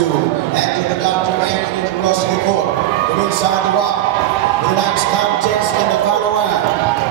School. Acting the Dr. Anthony Russell Court from inside the rock. Tonight's contest in the final round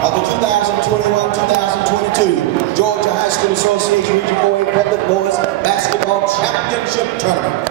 of the 2021-2022 Georgia High School Association Region 4A Public Boys Basketball Championship Tournament.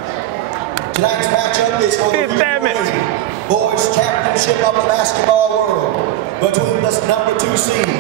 Tonight's matchup is for the Region 4A Boys Championship of the basketball world between the number two seed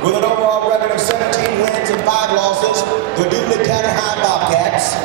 with an overall record of 17 wins and 5 losses, the Dooly County High Bobcats,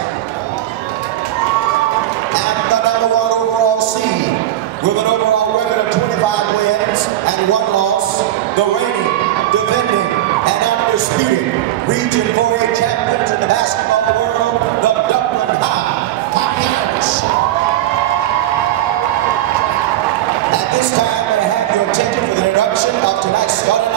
with an overall record of 25 wins and 1 loss, the reigning, defending, and undisputed Region 4A champions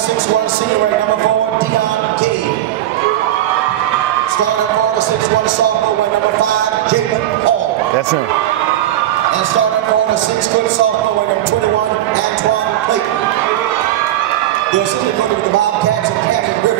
6'1 senior rank number 4, Dion Cade. Starting for the 6'1 sophomore rank number 5, Jalen Hall. That's him. And starting for the 6 foot sophomore rank number 21, Antoine Clayton. The assistant coach of the Bobcats and Captain Griffin,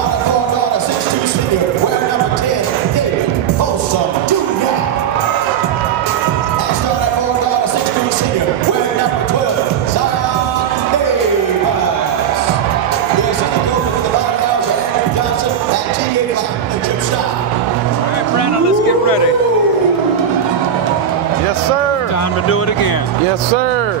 do it again. Yes, sir.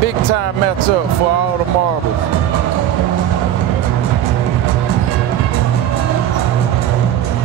Big time matchup for all the marbles.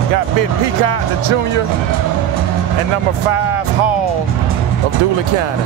Got Big Peacock, the junior, and number five, Hall of Dooly County.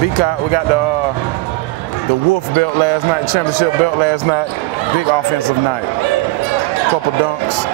Peacock, we got the uh, the Wolf belt last night, championship belt last night. Big offensive night. Couple dunks.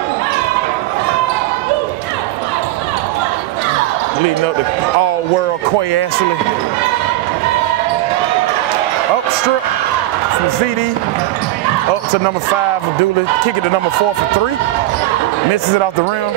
leading up to all-world Quay Ashley. Up strip from ZD. Up to number five Dooly. Kick it to number four for three. Misses it off the rim.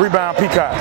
Rebound Peacock.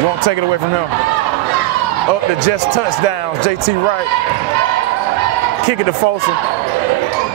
Won't take it away from him. Up to just touchdowns. JT Wright. Kick it to Folsom.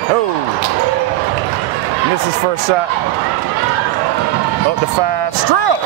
Oh. Misses first shot. Up to five. Strip.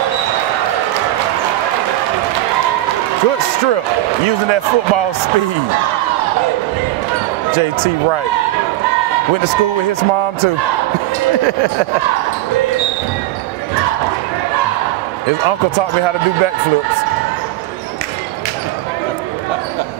Good strip, using that football speed. JT Wright. Went to school with his mom too. his uncle taught me how to do backflips.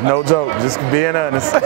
No joke, just being honest.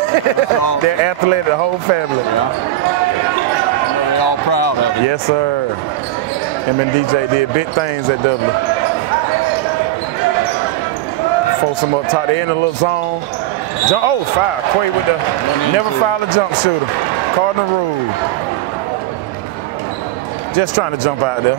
They're athletic, the whole family. All you. Yes, sir. Him and DJ did big things at Dublin. Folsom up top. They in a little zone. Jump, oh, foul. Quay with the never foul a jump shooter. Cardinal rule. Just trying to jump out there.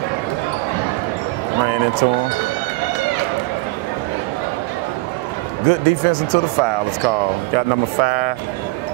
Ran into him. Good defense until the foul is called. Got number five.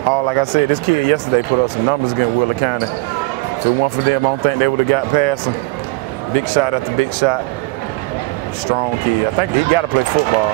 All like I said, this kid yesterday put up some numbers against Wheeler County. It weren't for them, I don't think they would have got past him. Big shot after big shot. Strong kid. I think he got to play football.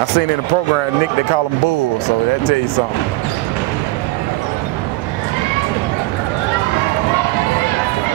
I seen in the program, Nick, they call him Bull, so that tell you something.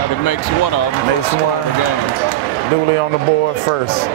That makes one of them. Makes one. The. Dooly on the board first.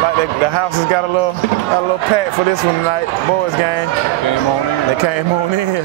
Like they, the house has got a little got a little pack for this one tonight. Boys game. Game on in. They came on in.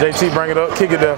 JT bring it up, kick it to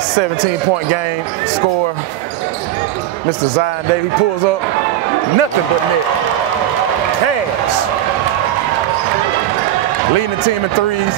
17 point game, score. Mr. Zion Davey pulls up, nothing but net. Cash. Leading the team in threes.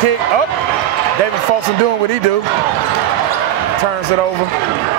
Kick up. David Folsom doing what he do. Turns it over.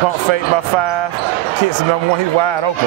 Pump fake by five. Kicks the number one. He's wide open.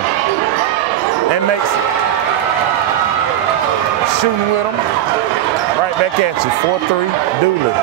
And makes it. Shooting with him. Right back at you. 4-3. Dooly.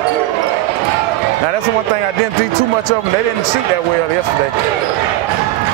Now that's the one thing I didn't think too much of them. They didn't shoot that well yesterday.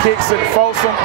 Kicks it Folsom.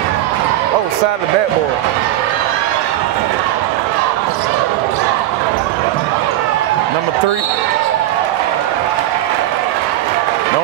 Oh, side of the backboard. Number three.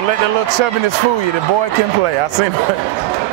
Don't let the little chubbiness fool you. The boy can play. I seen him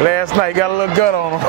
last night. Got a little gut on him.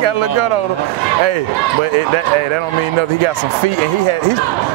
got a little gut on him. Hey, but it, that, hey, that don't mean nothing. He got some feet, and he had he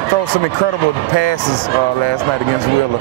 throw some incredible passes uh, last night against Wheeler,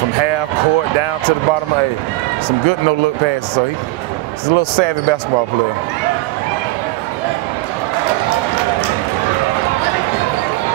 from half court down to the bottom. Hey, some good no look passes. So he, he's a little savvy basketball player.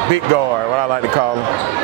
Big guard, what I like to call him.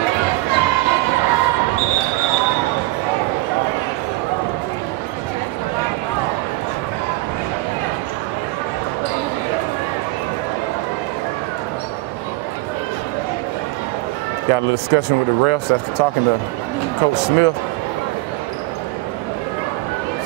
Got a little discussion with the refs after talking to Coach Smith.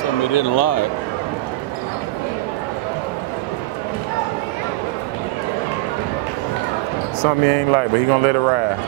Something Somebody didn't like. Something he ain't like, but he gonna let it ride.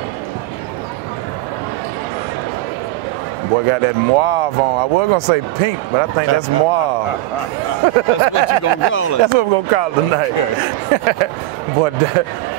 Boy got that mauve on. I was gonna say pink, but I think that's mauve. That's what you gonna call it. That's what we're gonna call it tonight. but that,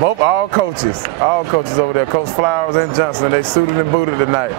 both all coaches, all coaches over there, Coach Flowers and Johnson, they suited and booted tonight.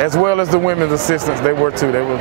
As well as the women's assistants, they were too. They were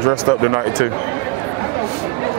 dressed up tonight too.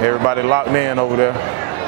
Everybody locked in over there.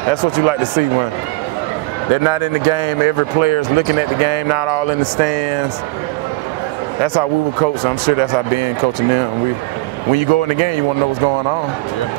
That's what you like to see when they're not in the game. Every player's looking at the game, not all in the stands. That's how we were coached. I'm sure that's how Ben coaching them. We, when you go in the game, you want to know what's going on.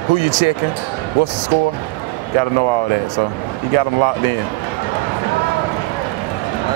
Who you checking? What's the score? Got to know all that. So you got them locked in. All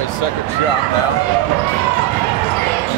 right, second shot now.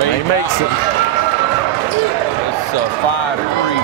He makes it. It's uh, five three.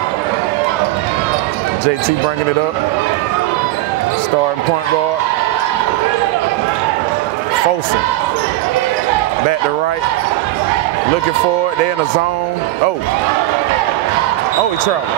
JT bringing it up. Starting point guard. Folsom. Back to right. Looking for it. They're in the zone. Oh. Oh, he traveled.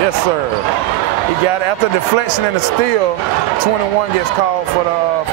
Yes, sir. He got. After deflection and the steal, 21 gets called for the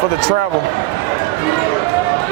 for the travel.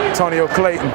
Antonio Clayton.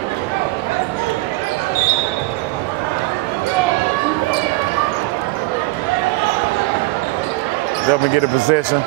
Dublin get a possession.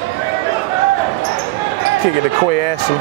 Kick it to Quay Ashley.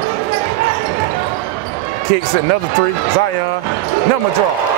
Kicks another three. Zion, number draw.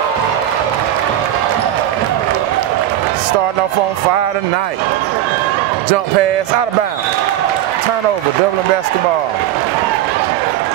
Starting off on fire tonight. Jump pass, out of bounds. Turnover, Dublin basketball.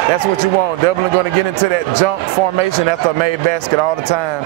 That's what you want. Dublin going to get into that jump formation after a made basket all the time.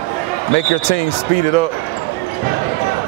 Make your team speed it up.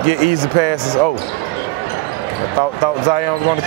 Get easy passes. Oh, I thought, thought Zion was going to.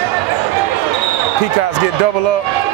Peacocks get double up.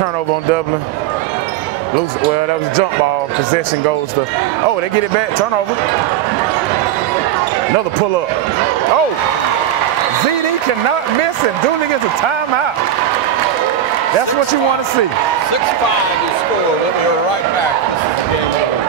Turnover on Dublin. Loose. Well, that was a jump ball. Possession goes to. Oh, they get it back. Turnover. Another pull up. Oh, ZD cannot miss it. Dooly gets a timeout. That's what you want to see. Six five you score. We'll be right back.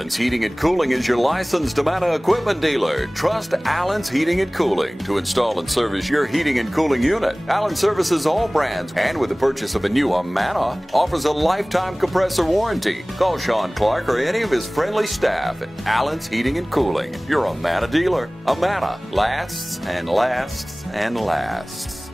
Allen's Heating and Cooling is your licensed Amana equipment dealer. Trust Allen's Heating and Cooling to install and service your heating and cooling unit. Allen services all brands and with the purchase of a new Amana offers a lifetime compressor warranty. Call Sean Clark or any of his friendly staff at Allen's Heating and Cooling, your Amana dealer. Amana lasts and lasts and lasts.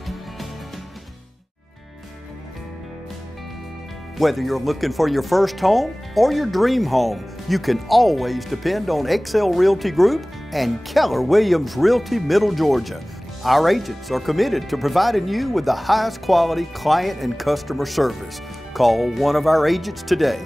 Whether you're looking for your first home or your dream home, you can always depend on XL Realty Group and Keller Williams Realty Middle Georgia. Our agents are committed to providing you with the highest quality client and customer service. Call one of our agents today.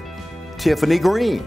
Tiffany Green,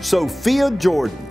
Sophia Jordan,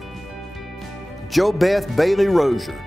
Jo Beth Bailey Rozier,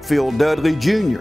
Phil Dudley Jr.,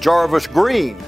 Jarvis Green,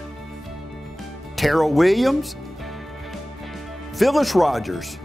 Tara Williams, Phyllis Rogers,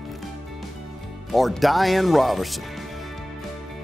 or Diane Robertson.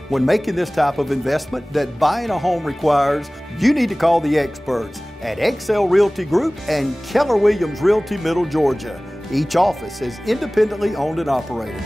When making this type of investment that buying a home requires, you need to call the experts at XL Realty Group and Keller Williams Realty Middle Georgia. Each office is independently owned and operated.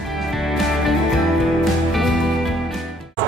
All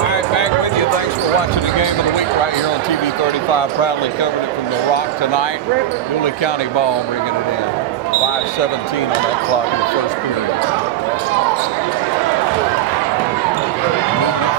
right, back with you. Thanks for watching the game of the week right here on TV 35. Proudly covering it from the Rock tonight. Dooly County ball bringing it in. 5:17 on that clock in the first period.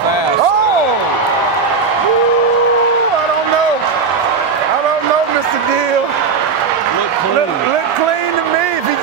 Fast. Oh! Ooh, I don't know. I don't know, Mr. Deal. Look clean. Look, look clean to me. If he,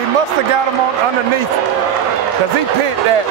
he must have got him on underneath. Because he pinned that.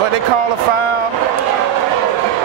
But they call a foul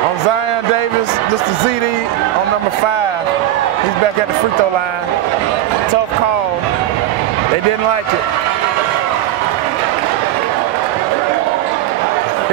on Zion Davis. Mr. ZD on number five. He's back at the free throw line. Tough call. They didn't like it.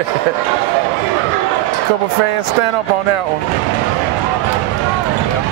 Couple fans stand up on that one.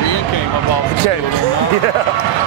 Ian came up off the Okay. field on that. Yeah.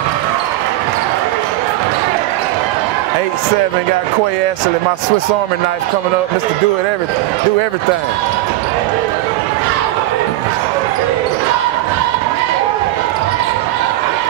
Eight seven got Quay Ashley, my Swiss Army knife coming up. Mr. Do it every, do everything.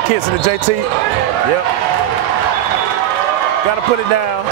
Kids in the JT. Yep. Got to put it down.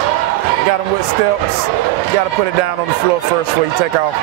Got him with steps. Got to put it down on the floor first before you take off.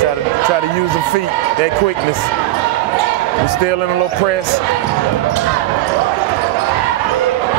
Try to try to use the feet, that quickness. We're still in a little press.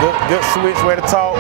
Good, good switch, way to talk.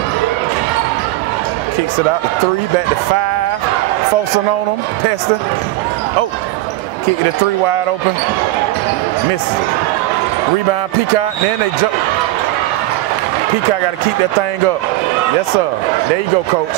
Kicks it out to three, back to five. Forcing on him, testing. Oh, kick it to three wide open. Misses it. Rebound, Peacock, then they jump. Peacock got to keep that thing up. Yes, sir. There you go, coach.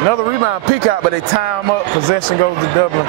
Another rebound, Peacock, but they tie him up. Possession goes to Dublin.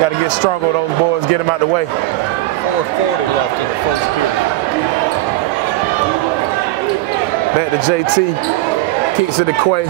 Got to get stronger with those boys, get them out the way. 4:40 left in the first period. Back to JT. Kicks it to Quay.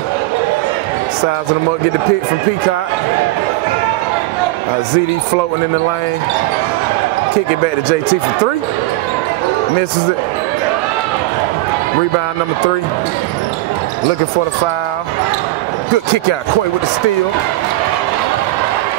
Sizing him up. Get the pick from Peacock. Uh, ZD floating in the lane. Kick it back to JT for three. Misses it. Rebound number three. Looking for the foul. Good kick out. Quay with the steal.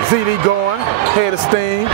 ZD going. Head of steam.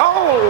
Oh!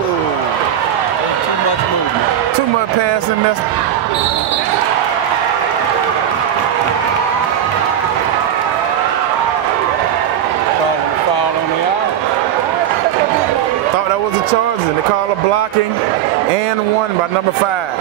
Too much movement. Too much passing. That's Calling the foul on the hour. Thought that was a charge, and they call a blocking and one by number five.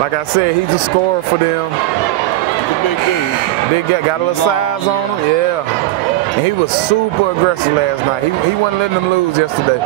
Like I said, he's a scorer for them. The big dude. Big guy, got a little size on him, yeah. And he was super aggressive last night. He, he wasn't letting them lose yesterday.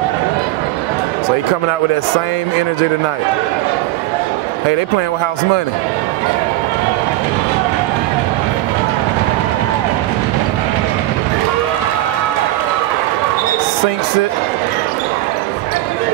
So he coming out with that same energy tonight. Hey, they playing with house money. Sinks it.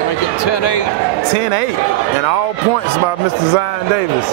Make it 10-8. 10-8 and all points by Mr. Zion Davis.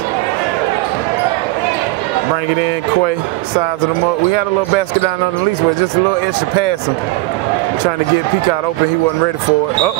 Bring it in, Quay, sizing them up. We had a little basket down underneath, but just a little extra passing. Trying to get Peacock open, he wasn't ready for it. Oh,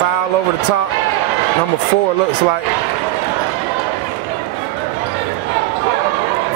foul over the top. Number four looks like.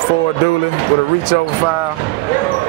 Four Dooly with a reach over foul.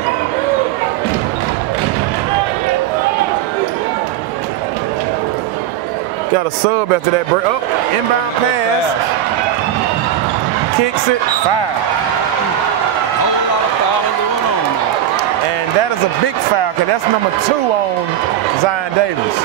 Got a sub after that break. Oh, inbound pass. kicks it, foul. Whole lot of fouling going on now. And that is a big foul, because that's number two on Zion Davis,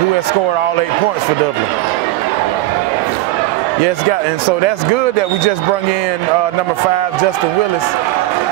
who has scored all eight points for Dublin. Yes, got and so that's good that we just brung in uh, number five, Justin Willis,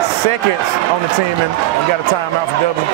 seconds on the team, and we got a timeout for Dublin.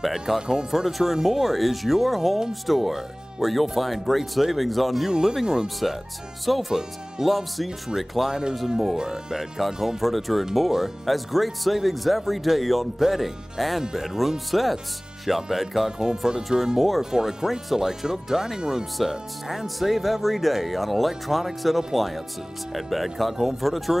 Badcock Home Furniture and More is your home store where you'll find great savings on new living room sets, sofas, love seats, recliners, and more. Badcock Home Furniture and More has great savings every day on bedding and bedroom sets. Shop Badcock Home Furniture and More for a great selection of dining room sets and save every day on electronics and appliances at Badcock Home Furniture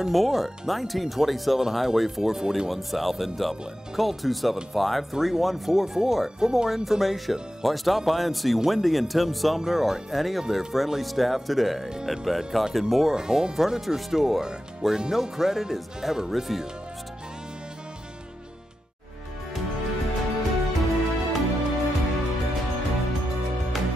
and More, 1927 Highway 441 South in Dublin. Call 275 3144 for more information or stop by and see Wendy and Tim Sumner or any of their friendly staff today at Badcock and More Home Furniture Store, where no credit is ever refused.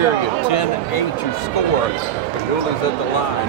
First period. 10-8 you score. Dooly's at the line.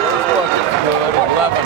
First bucket's good. 11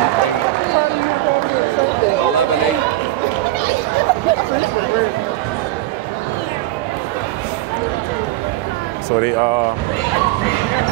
11-8. So they uh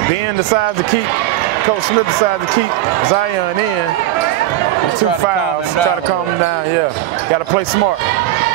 Ben decides to keep Coach Smith decides to keep Zion in. Two Try fouls. Try to calm him down, yeah. Gotta play smart.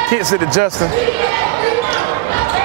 Kicks it to Justin.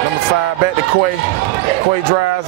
Number five, back to Quay. Quay drives.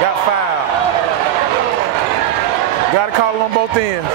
Got fouled. Gotta call it on both ends.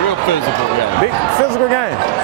Real physical game. Big physical game.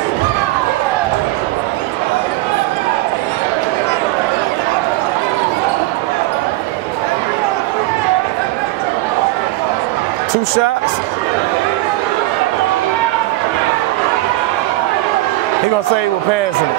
Two shots. He gonna say was passing it.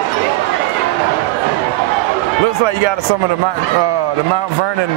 Looks like you got some of the Mount, uh, the Mount Vernon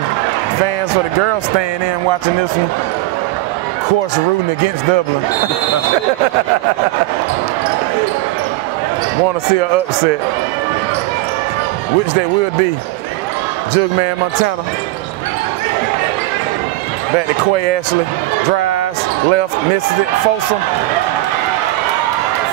fans for the girls staying in watching this one. Of course, rooting against Dublin. Want to see an upset, which they would be. Jugman Montana. Back to Quay Ashley. Drives, left, misses it. Folsom.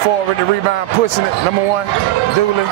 Forward the rebound, pushing it. Number one, Dooly.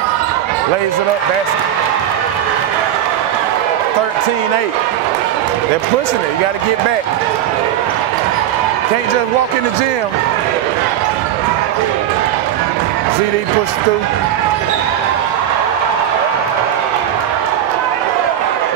Lays it up, basket. 13-8. They're pushing it. You got to get back. Can't just walk in the gym. ZD pushed through.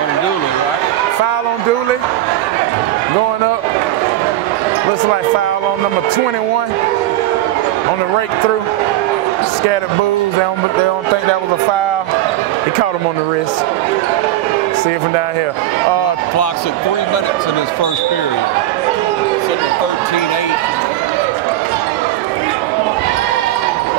On Dooly, right? Foul on Dooly. Going up. Looks like foul on number 21 on the rake through. Scattered boos. They don't, they don't think that was a foul. He caught him on the wrist. See it from down here. Uh, Clock's at three minutes in his first period. Sitting at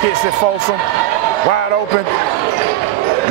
13-8. Kicks it Folsom. Wide open.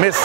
Miss.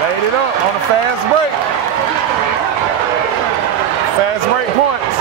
Laid it up on a fast break. Fast break points.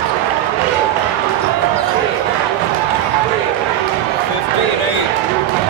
15-8.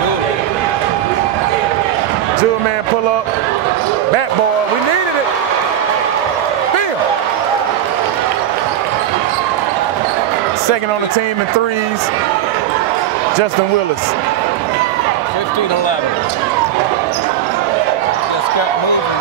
Dooly. Jewel man pull up. Backboard. We needed it. Bam. Second on the team in threes. Justin Willis. 15-11. Just kept moving.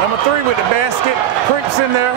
Number three with the basket. Creeps in there.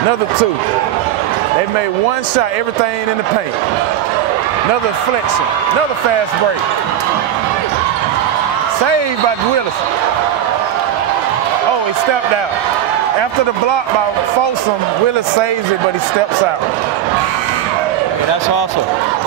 Another two. They made one shot, everything in the paint. Another deflection. Another fast break. Saved by Willis. Oh, he stepped out. After the block by Folsom, Willis saves it, but he steps out. That's awesome.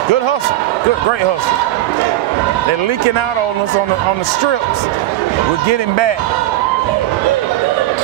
Good hustle. Good, great hustle. They're leaking out on us on the on the strips. We're getting back.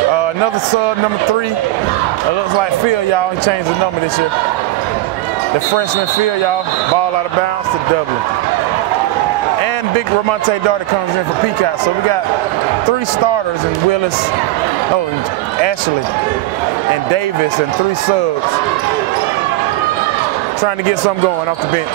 Uh, another sub, number three. It looks like Phil, y'all. He changed the number this year. The freshman Phil, y'all. Ball out of bounds to Dublin. And big Ramonte Darty comes in for Peacock. So we got three starters in Willis, oh, and Ashley, and Davis, and three subs trying to get something going off the bench.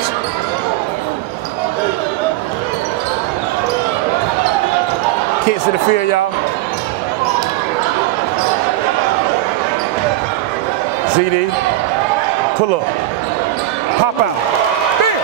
Kids to the field, y'all. ZD, pull up, pop out, bam!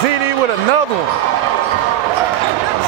ZD with another one.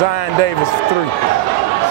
Zion Davis, three.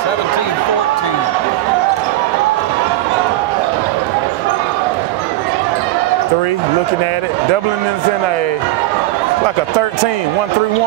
17-14. Three, looking at it. Dublin is in a, like a 13, 1 3 1.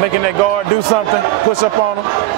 Making that guard do something, push up on him. Oh.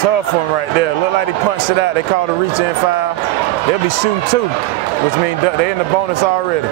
Tough one right there. Look like he punched it out. They called a reach in foul. They'll be shooting two, which means they're in the bonus already.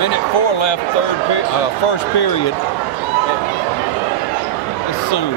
Minute four left, third uh, first period. It's soon.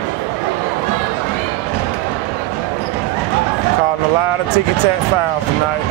Calling a lot of ticky tack fouls tonight.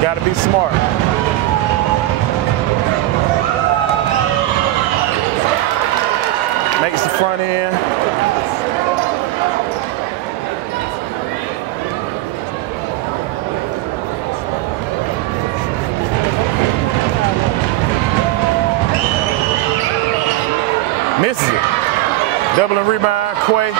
Got to be smart. Makes the front end. Misses it. Doubling rebound, Quay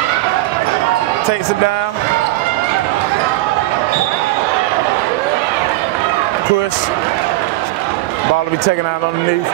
takes it down. Push. Ball will be taken out underneath.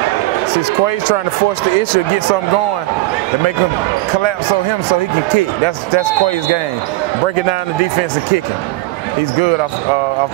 Since Quay's trying to force the issue, get something going to make him collapse on him so he can kick. That's that's Quay's game. Breaking down the defense and kicking. He's good off, uh, off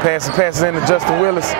passes, passes into Justin Willis.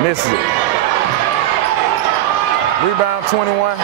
Misses it. Rebound 21.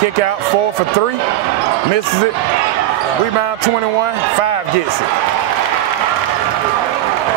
Kick out, four for three. Misses it. Rebound 21. Five gets it.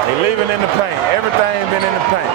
They leaving in the paint. Everything been in the paint.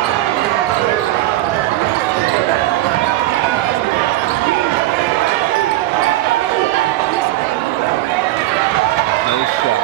Nice shot.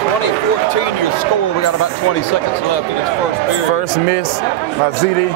2014 your score. We got about 20 seconds left in this first period. First miss by ZD.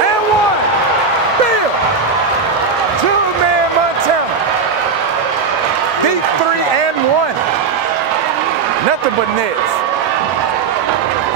And one. Bill. Two man Montana. Deep three and one. Nothing but nets.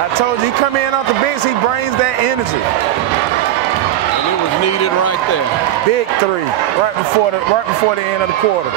I told you, he come in off the bench, he brings that energy. And it was needed right there. Big three, right before the right before the quarter.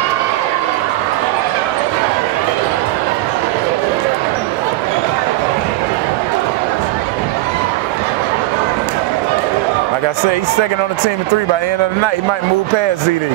Like I said, he's second on the team in three by the end of the night. He might move past ZD.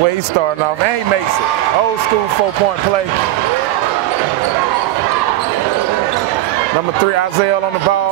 Way he's starting off. And he makes it. Old school four-point play. Number three, Isaiah on the ball.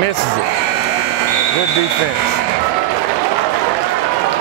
Misses it. Good defense.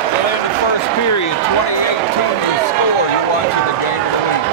Well, in the first period, 2018 your score. You're watching the game of the week.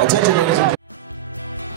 Attention, ladies and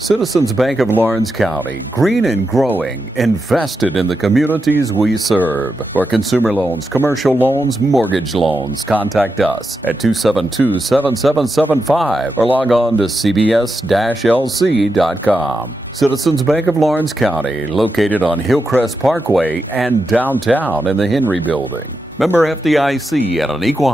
Citizens Bank of Laurens County, green and growing, invested in the communities we serve. For consumer loans, commercial loans, mortgage loans, contact us at 272 7775 or log on to cbs lc.com. Citizens Bank of Laurens County, located on Hillcrest Parkway and downtown in the Henry Building. Member FDIC and an equal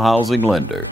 housing lender.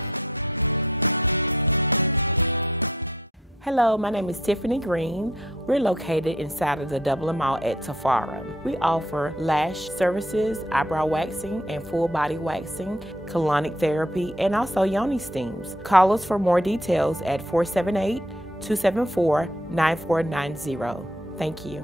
Hello, my name is Tiffany Green. We're located inside of the Dublin Mall at Tafara. We offer lash services, eyebrow waxing, and full body waxing, colonic therapy, and also yoni steams. Call us for more details at 478 274 9490. Thank you.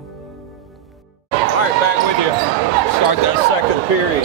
All right, back with you. Start that second period.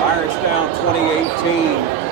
Ironstown 2018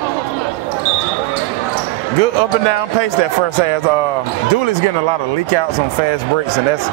good up and down pace that first half. Uh, Dooley's getting a lot of leak outs on fast breaks, and that's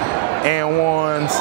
and ones.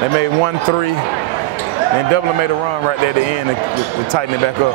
They made one three, and Dublin made a run right there at the end to, to, tighten it back up.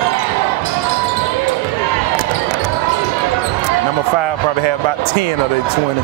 Number five probably had about 10 of the 20.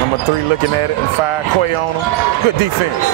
Number three looking at it and five, Quay on him. Good defense.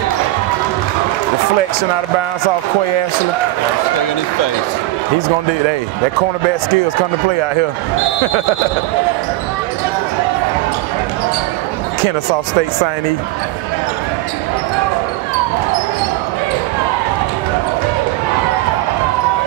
Deflection out of bounds off Quay Ashley. Stay in his face. He's gonna do it. hey, that cornerback skills come to play out here. Kennesaw State signee.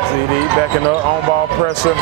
ZD backing up, on ball pressure.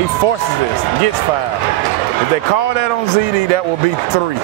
He forces this, gets five. If they call that on ZD, that will be three.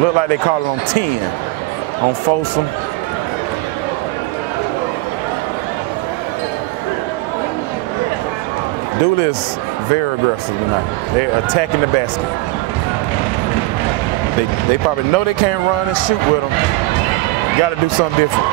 Look like they call it on 10 on Folsom. Dooly is very aggressive tonight. They're attacking the basket. They, they probably know they can't run and shoot with them. Got to do something different.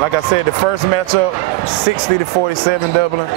Like I said, the first matchup, 60 to 47 Dublin.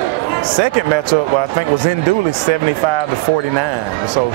Second matchup, well, I think was in Dooly, 75 to 49. So,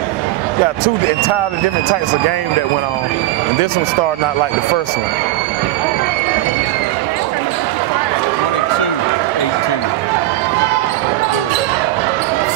got two entirely different types of game that went on. And this one started out like the first one.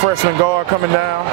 Freshman guard coming down.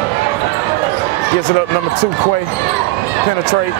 Gets it up, number two, Quay. Penetrates.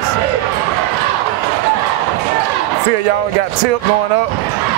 Feel y'all got tilt going up.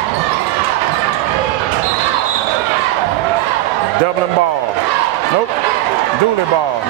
Dublin ball. Nope. Dooly ball.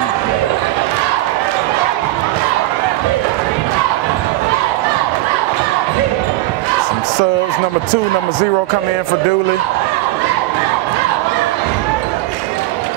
Some subs. Number two, number zero come in for Dooly.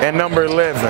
And number 11.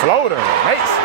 Floater. Nice.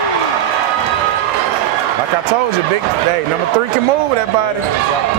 Like I told you, big hey, number three can move that body.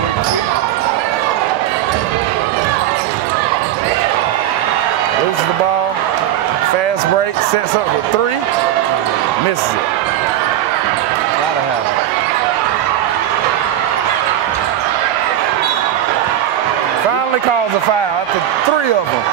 Loses the ball. Fast break, sets up with three, misses it. Gotta have it. Finally calls a foul after three of them.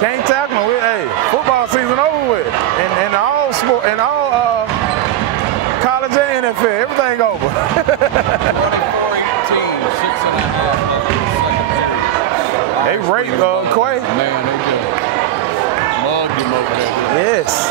Can't tackle tackle them. Hey, football season over with. And, and all sport and all uh, college and NFL, everything over. rate uh, Quay. Man, they just mugged him over there. Yes.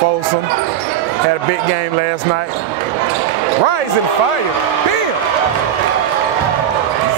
Folsom had a big game last night. Rising fire. Bam!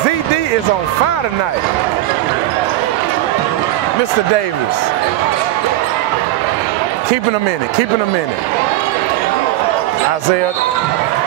ZD is on fire tonight. Mr. Davis. Keeping a minute, keeping a minute. Isaiah.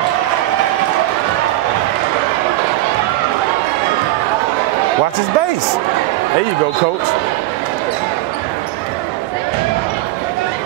Watch his base. There you go, coach.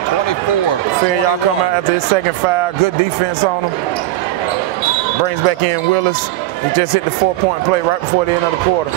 24. Seeing y'all come out after his second foul. Good defense on him. Brings back in Willis. He just hit the four-point play right before the end of the quarter.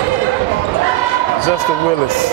Justin Willis.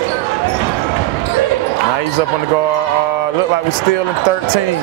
Now he's up on the guard. Uh, look like we're still in 13.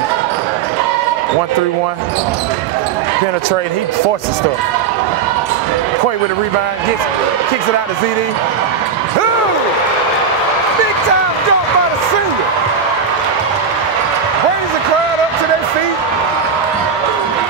One three one. Penetrate. He forces stuff. Quay with the rebound. Gets, kicks it out to ZD. Ooh! Big time jump by the senior. Brings the crowd up to their feet.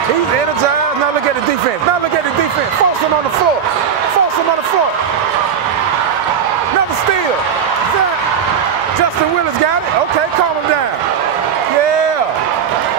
He's energized. Now look at the defense. Now look at the defense. Force him on the floor. Force him on the floor. Another steal. Justin Willis got it. Okay, calm him down. Yeah.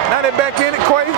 Now they're back in it. Quay.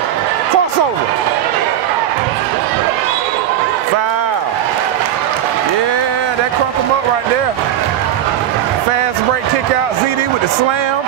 Crossover. Foul. Yeah, that crunk him up right there. Fast break kick out. ZD with the slam.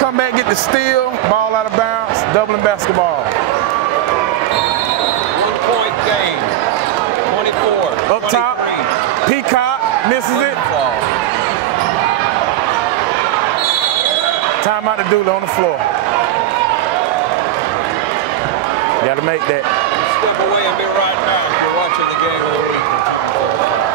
Come back, get the steal. Ball out of bounds. Dublin basketball. One point game. 24. Up top. Peacock misses it. Time out to Dooly on the floor. Got to make that. Step away and be right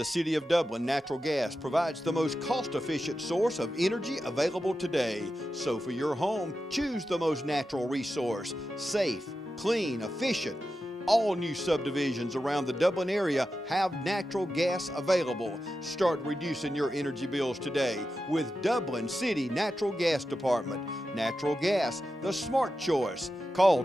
The City of Dublin Natural Gas provides the most cost efficient source of energy available today. So for your home, choose the most natural resource. Safe, clean, efficient. All new subdivisions around the Dublin area have natural gas available. Start reducing your energy bills today with Dublin City Natural Gas Department. Natural gas, the smart choice. Call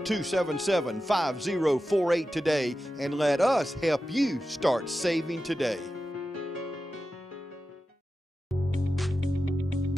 277 5048 today and let us help you start saving today.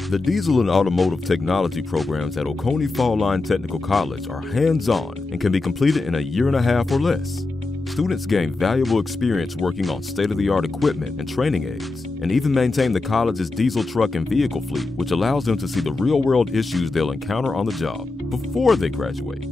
The diesel and automotive technology programs at Oconee Fall Line Technical College are hands on and can be completed in a year and a half or less. Students gain valuable experience working on state of the art equipment and training aids, and even maintain the college's diesel truck and vehicle fleet, which allows them to see the real world issues they'll encounter on the job before they graduate.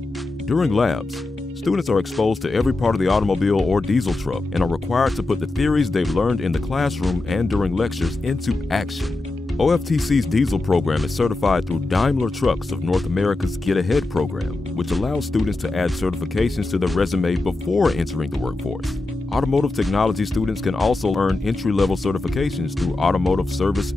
During labs, students are exposed to every part of the automobile or diesel truck and are required to put the theories they've learned in the classroom and during lectures into action. OFTC's diesel program is certified through Daimler Trucks of North America's Get Ahead program, which allows students to add certifications to their resume before entering the workforce. Automotive technology students can also earn entry level certifications through Automotive Service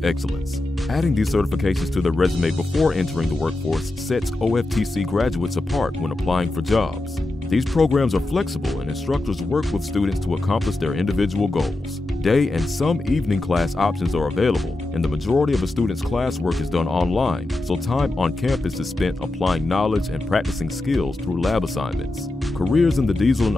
Excellence. Adding these certifications to their resume before entering the workforce sets OFTC graduates apart when applying for jobs. These programs are flexible and instructors work with students to accomplish their individual goals. Day and some evening class options are available, and the majority of a student's classwork is done online, so time on campus is spent applying knowledge and practicing skills through lab assignments. Careers in the diesel and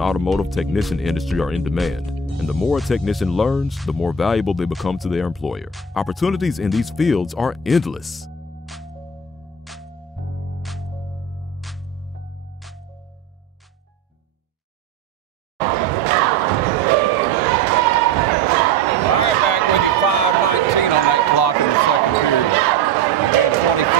automotive technician industry are in demand, and the more a technician learns, the more valuable they become to their employer. Opportunities in these fields are endless.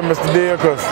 Here, Mr. Deal, because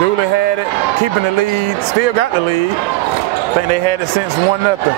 Dooly had it, keeping the lead, still got the lead. I think they had it since one nothing.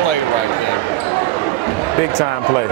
Play right there. Big time play.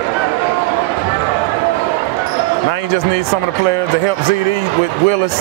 Now you just need some of the players to help ZD with Willis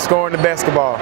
scoring the basketball.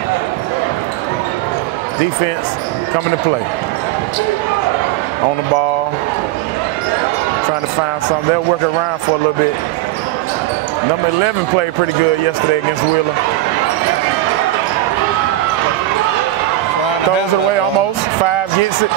Defense coming to play. On the ball, trying to find something. They'll work around for a little bit. Number 11 played pretty good yesterday against Wheeler. Throws it away almost. Five gets it.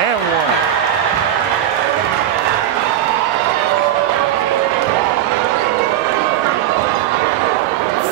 And one.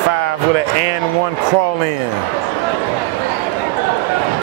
Five with an and one crawl in.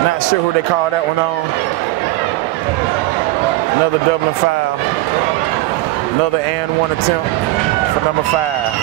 Not sure who they call that one on. Another Dublin foul. Another and one attempt for number five.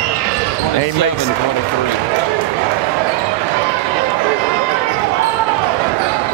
He makes it. 27-23.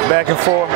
back and forth.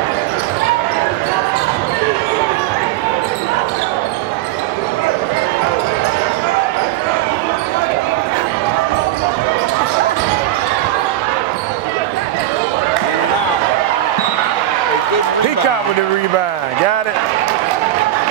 Peacock with the rebound. Got it.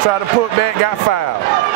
Try to put back, got fouled.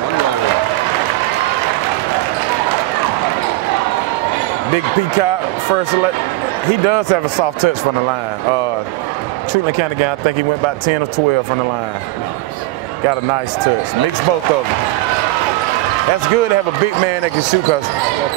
One roller. Big Peacock, first elect. He does have a soft touch from the line. Uh, Treutlen County guy, I think he went about 10 or 12 from the line. Got a nice touch. Mix both of them. That's good to have a big man that can shoot because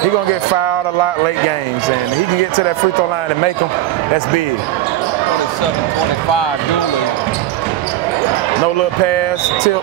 he going to get fouled a lot late games. And he can get to that free throw line and make them. That's big. 27-25 Dooly. No little pass, tip.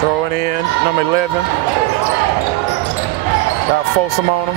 Throw it number 11. Got Folsom on him.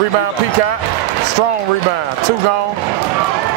Rebound, Peacock. Strong rebound. Two gone.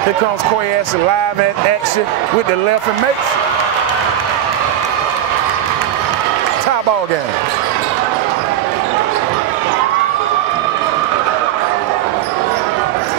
Here comes Quay Ashley live at action with the left and makes. Tie ball game.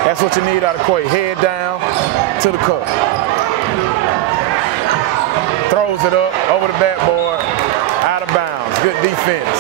That's what you need out of Quay. Head down to the cup. Throws it up over the backboard, out of bounds. Good defense.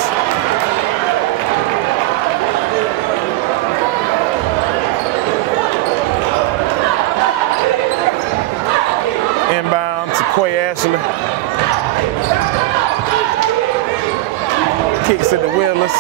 Inbound to Quay Ashley. Kicks it to Willis.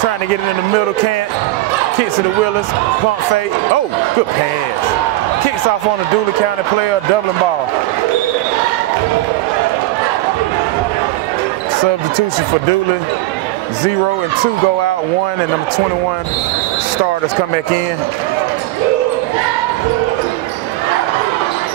Trying to get it in the middle, can't. Kicks it to Willis. Pump fake. Oh, good pass. Kicks off on the Dooly County player, Dublin ball. Substitution for Dooly. Zero and two go out, one and number 21 starters come back in.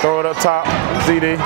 Throw it up top, ZD.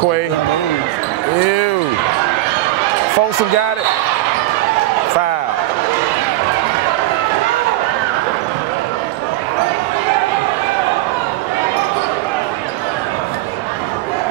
Quay. Ew. Folsom got it. Foul.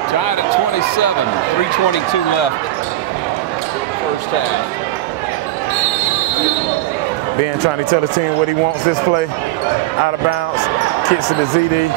Tied at 27, 322 left. First half. Ben trying to tell the team what he wants this play. Out of bounds. Kicks to ZD.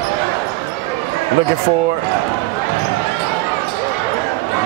Looking for.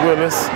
Willis.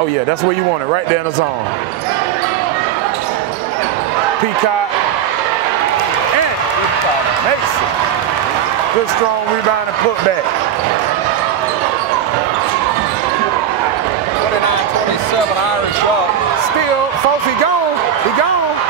Oh yeah, that's where you want it, right there in the zone. Peacock. And makes it. Good strong rebound and put back. 29-27 Irish up. Still, folks, he gone. He gone.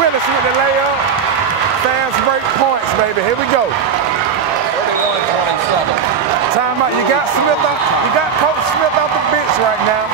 Willis with the layup. Fast break points, baby. Here we go. 31-27. Timeout. You got Smith. You got Coach Smith off the bench right now.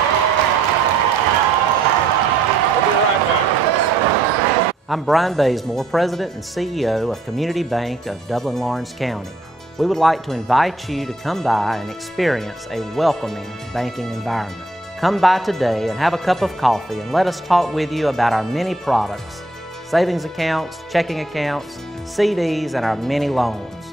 I'm Brian Bazemore, President and CEO of Community Bank of Dublin Laurens County. We would like to invite you to come by and experience a welcoming banking environment. Come by today and have a cup of coffee and let us talk with you about our many products savings accounts, checking accounts, CDs, and our many loans.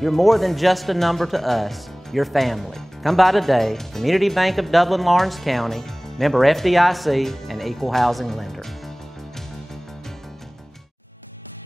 You're more than just a number to us, you're family. Come by today, Community Bank of Dublin Laurens County, member FDIC, and equal housing lender.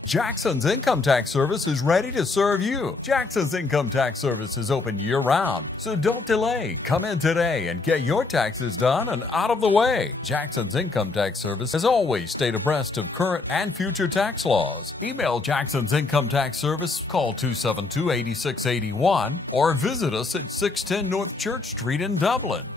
Jackson's Income Tax Service is ready to serve you. Jackson's Income Tax Service is open year round, so don't delay. Come in today and get your taxes done and out of the way. Jackson's Income Tax Service has always stayed abreast of current and future tax laws. Email Jackson's Income Tax Service, call 272 8681, or visit us at 610 North Church Street in Dublin.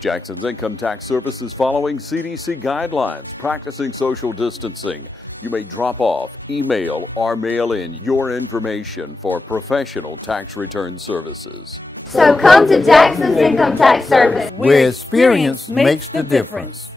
Jackson's Income Tax Service is following CDC guidelines, practicing social distancing. You may drop off, email, or mail in your information for professional tax return services. So come to Jackson's Income Tax Service. Where experience makes the difference.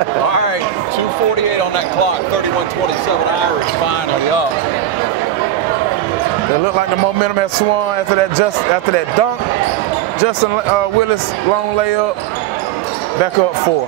All right, 248 on that clock, 31-27 Irish finally up. It looked like the momentum has swung after that just after that dunk. Justin uh, Willis long layup, back up four.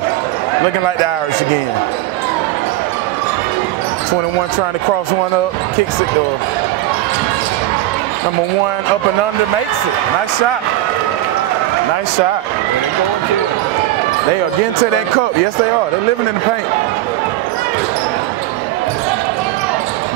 Looking like the Irish again. 21 trying to cross one up, kicks it though. Number one up and under makes it. Nice shot. Nice shot. They are getting to that cup. Yes, they are. They're living in the paint.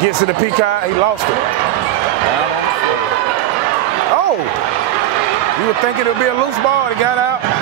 Gets to the PK. He lost it. Oh! You were thinking it would be a loose ball. He got out.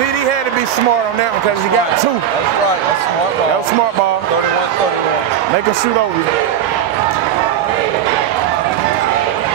ZD had to be smart on that one because he got two. That's right. That's smart ball. That was smart ball. 31 31. Make him shoot over you.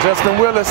Justin Willis.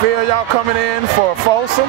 Feel y'all coming in for Folsom.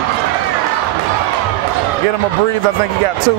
Get him a breathe. I think he got two.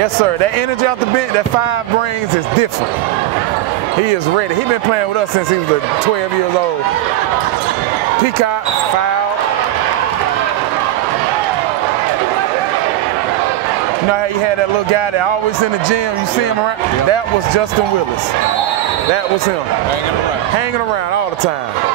Yes, sir. That energy off the bench that five brings is different. He is ready. He been playing with us since he was uh, 12 years old. Peacock, foul. You know how you had that little guy that always in the gym, you see him around? That was Justin Willis. That was him. Hanging around. Hanging around all the time.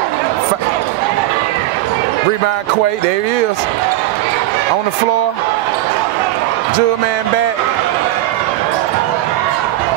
Rebound Quay, there he is. On the floor. Jewel man back.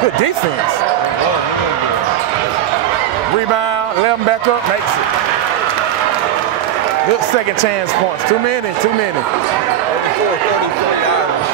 Good defense. Rebound, let him back up, makes it. Good second chance points. Too many, too many. 34 33 Irish.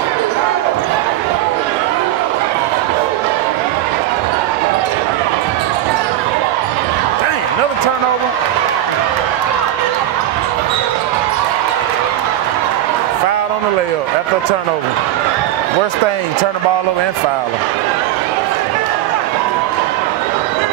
Dang, another turnover. Foul on the layup after a turnover. Worst thing, turn the ball over and foul him.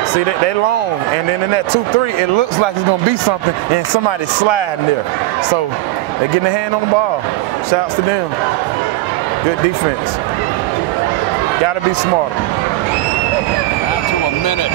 See, they, they long, and then in that 2-3, it looks like it's gonna be something, and somebody's sliding there. So they're getting a hand on the ball. Shouts to them. Good defense. Gotta be smarter. To a minute.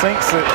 Sinks it.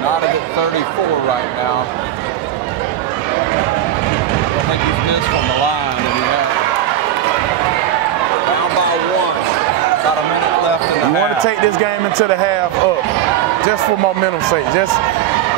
Knotted at 34 right now. I think he's missed from the line, and he has. Down by one. About a minute left in the You want to take this game into the half up, just for momentum's sake. Just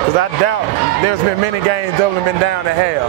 because I doubt there's been many games Dublin been down at half.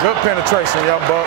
Good penetration, y'all buck.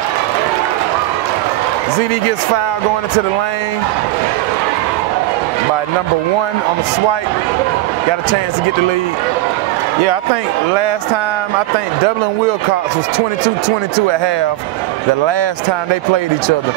ZD gets fouled going into the lane number one on the swipe. Got a chance to get the lead. Yeah, I think last time, I think Dublin Wilcox was 22-22 at half. The last time they played each other.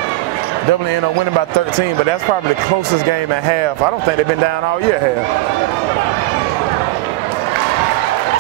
Dublin ended up winning by 13, but that's probably the closest game at half. I don't think they've been down all year half.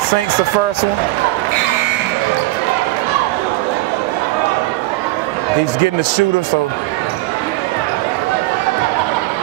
Sinks the first one. He's getting the shooter, so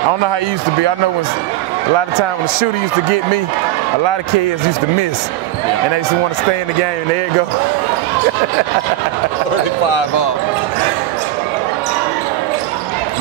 I don't know how he used to be. I know when a lot of time when the shooter used to get me, a lot of kids used to miss, and they used to want to stay in the game. And There you go. 35 up.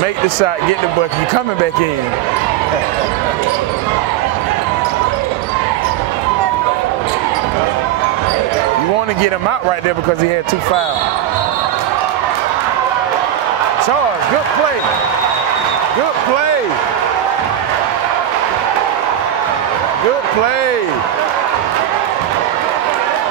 Make the shot, get the bucket. You're coming back in. You want to get him out right there because he had two fouls. Charles, good play. Play.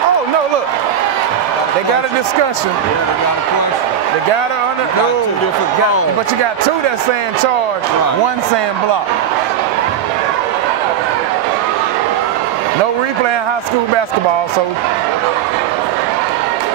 Oh, no, look. They got a discussion. Yeah, they got a question. They got it under. got no, two different but you got two that's saying charge, Right. one saying block. No replay in high school basketball, so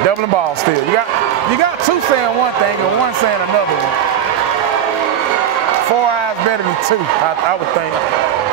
doubling ball still. You got you got two saying one thing and one saying another one. Four eyes better than two, I, I would think.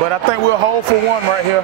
But I think we'll hold for one right here.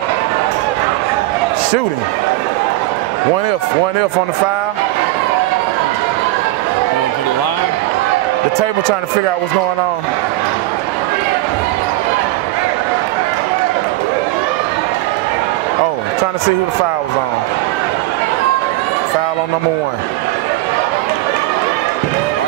Shooting. One if, one if on the foul. Going to the line. The table trying to figure out what's going on. Oh, trying to see who the foul was on. Foul on number one. All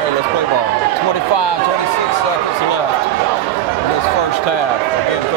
right, let's play ball. 25, 26 seconds left in this first half.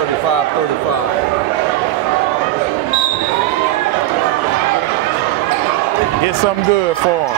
Again, 35, 35. Get something good for him.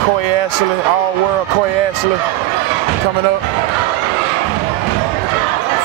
Coy Ashley, all world Coy Ashley coming up.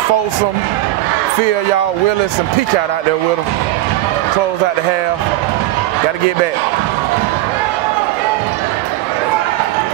Folsom, Phil, y'all, Willis, and Peacock out there with them. Close out the half. Got to get back.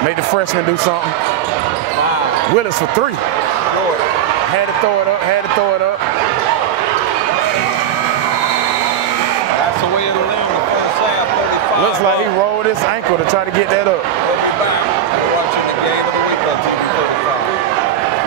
Make the freshman do something. Willis for three. Had to throw it up, had to throw it up. That's the way it'll end the first half, 35. Looks like he rolled his ankle to try to get that up. We'll be back. You're watching the game of the week on TV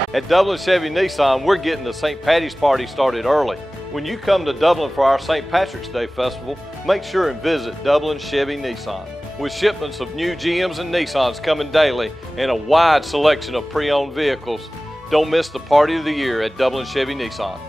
35. At Dublin Chevy Nissan, we're getting the St. Patty's Party started early. When you come to Dublin for our St. Patrick's Day Festival, make sure and visit Dublin Chevy Nissan. With shipments of new GMs and Nissans coming daily and a wide selection of pre-owned vehicles, don't miss the party of the year at Dublin Chevy Nissan.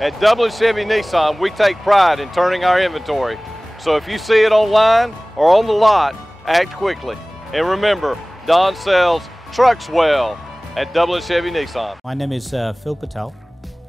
At Dublin Chevy Nissan, we take pride in turning our inventory. So if you see it online or on the lot, act quickly. And remember, Don sells trucks well at Dublin Chevy Nissan. My name is uh, Phil Patel.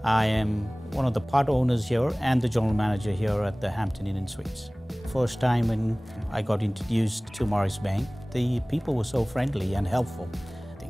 I am one of the part owners here and the general manager here at the Hampton Inn and Suites. First time when I got introduced to Morris Bank, the people were so friendly and helpful.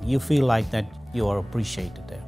You feel like that you are appreciated there.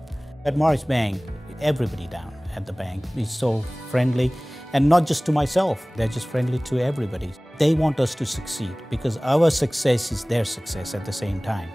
At Morris Bank, everybody down at the bank is so friendly and not just to myself, they're just friendly to everybody. They want us to succeed because our success is their success at the same time.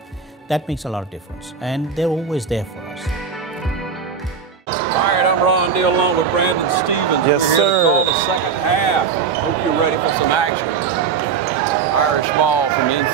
That makes a lot of difference and they're always there for us. All right, I'm Ron Deal along with Brandon Stevens. Yes, We're here sir. To call the second half. Hope you're ready for some action. Irish ball from in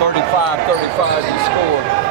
35-35 you scored.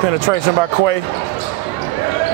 Penetration by Quay.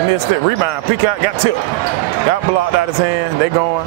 Missed it. Rebound. Peacock got tipped. Got blocked out his hand. They going.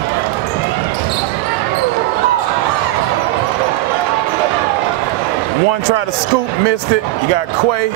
One tried to scoop, missed it. You got Quay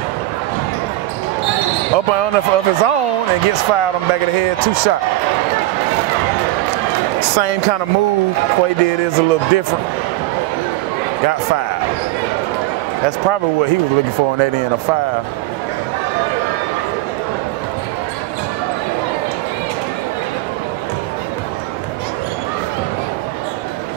up on of of his own and gets fouled on the back of the head. Two shot. Same kind of move Quay did is a little different. Got five. That's probably what he was looking for on that end, a five.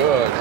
Good.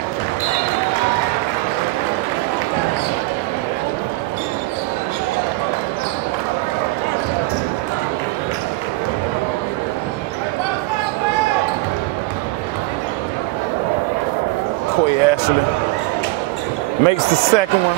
Quay Ashley makes the second one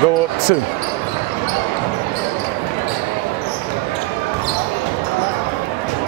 go up two.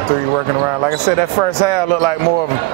Three working around. Like I said, that first half looked like more of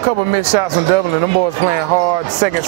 couple missed shots from Dublin. Them boys playing hard. Second,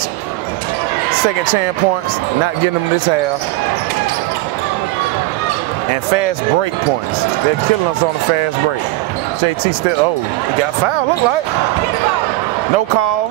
second chance points, not getting them this half. And fast break points. They're killing us on the fast break. JT still, oh, he got fouled, look like. No call.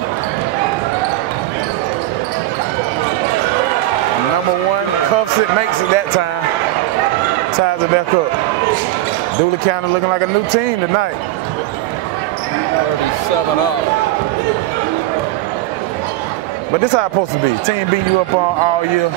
Number one cuffs it, makes it that time. Ties it back up. Dooly County looking like a new team tonight. 37 up. But this how it's supposed to be. Team beat you up on all year,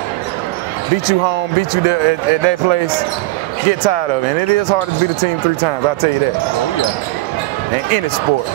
beat you home, beat you there at, at that place. Get tired of it. And it is hard to beat a team three times, I'll tell you that. Oh, yeah. In any sport.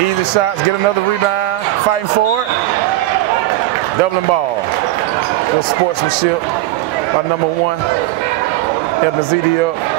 Easy shots, get another rebound, fighting for it. Doubling ball. Good sportsmanship by number one. Helping ZD up.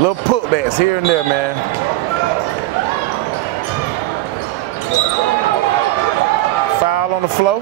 Little putbacks here and there, man. Foul on the flow.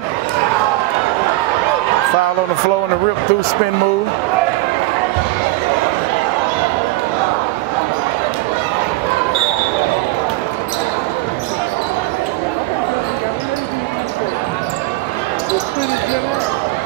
Foul on the flow and the rip through spin move.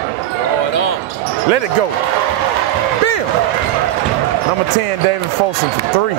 Throw it on. Let it go. Number 10, David Folsom for three.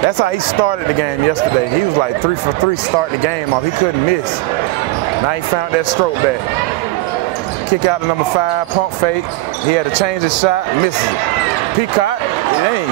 That's how he started the game yesterday. He was like three for three start the game off. He couldn't miss. Now he found that stroke back. Kick out to number five, pump fake. He had to change his shot, misses it. Peacock, it ain't.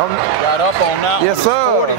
Um, Got up on that Yes, sir. 40-37.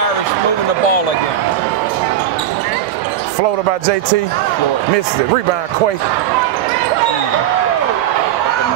Irish moving the ball again. floater by JT, misses it. Rebound, Quay.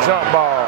Jump ball.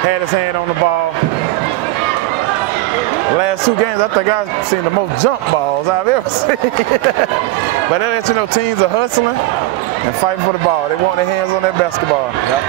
had his hand on the ball. Last two games, I think I've seen the most jump balls I've ever seen. but that lets you know teams are hustling and fighting for the ball. They want their hands on that basketball. Yep.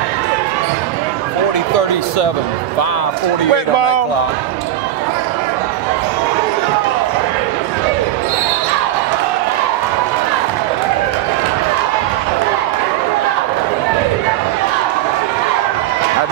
40-37, 5:48 Wet on that clock.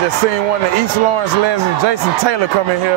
Just seen one of the East Laurens legends, Jason Taylor, come in here.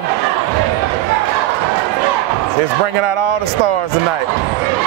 It's bringing out all the stars tonight.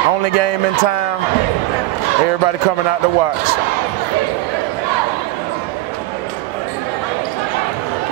Only game in town. Everybody coming out to watch.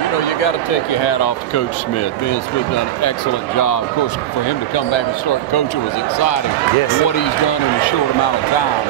You know, you got to take your hat off to Coach Smith. Ben Smith done an excellent job. Of course, for him to come back and start coaching was exciting. Yes. What he's done in a short amount of time.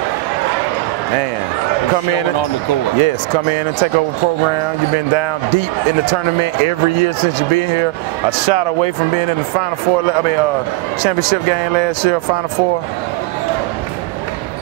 Man, come in showing on the court. Yes, come in and take over program. You've been down deep in the tournament every year since you've been here. A shot away from being in the Final Four. I mean, uh, championship game last year, Final Four.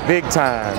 Big time.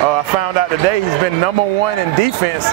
Uh, I found out today he's been number one in defense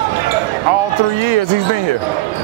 all three years he's been here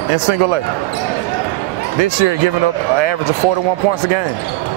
in single A. This year, giving up an average of 41 points a game.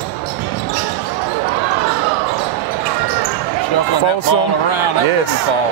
Shuffling Folsom, around. That yes. fall.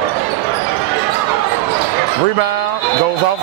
Rebound goes off.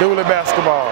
Dooly basketball.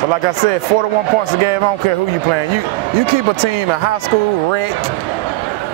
But like I said, 41 points a game. I don't care who you playing. You you keep a team in high school, rec,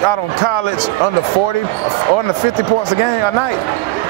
out on college under 40, under 50 points a game a night.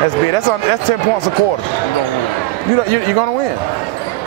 That's big. That's on, that's 10 points a quarter. You know, you, you're gonna win,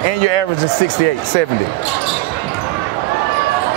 and you're averaging 68, 70.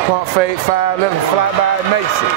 Pump fade, five, let him fly by, makes it.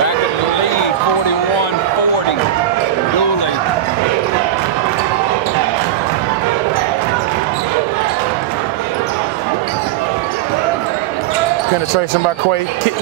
Back in the lead, 41-40. Dooly. Penetration by Quay. Kick.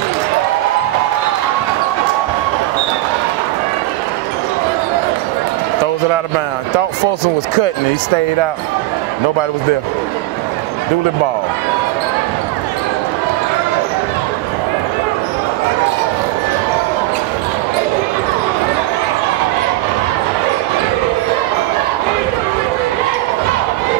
Throws it out of bounds. Thought Folsom was cutting. He stayed out. Nobody was there. Dooly ball.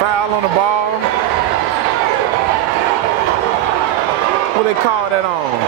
Foul on the ball. What they call that on?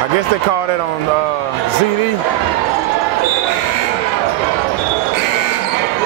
I guess they call that on uh, ZD.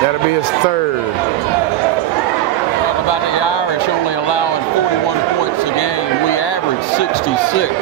That'll be his third. Talk about the Irish only allowing 41 points a game. We average 66.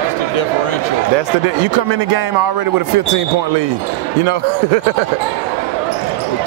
That's the differential. That's the di- you come in the game already with a 15 point lead. You know,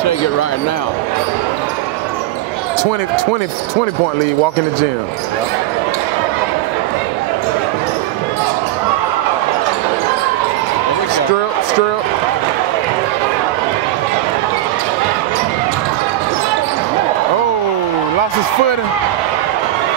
take it right now. 20, 20, 20 point lead. Walk in the gym. Strip, strip. Oh, lost his footing.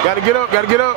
Got to get up. Got to get up.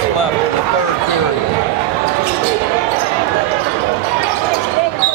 Minutes left in the third period.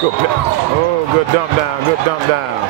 Good. Oh, good dump down. Good dump down.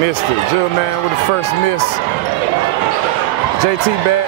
Missed it. Jill man with the first miss. JT back.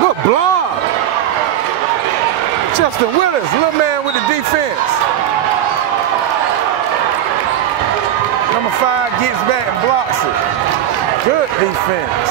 Good block. Justin Willis, little man with the defense. Number five gets back and blocks it. Good defense.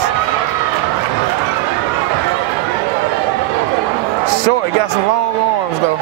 Short, got some long arms though.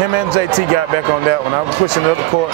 Him and JT got back on that one. I'm pushing the other court.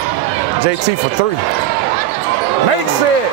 JT for three. Makes it.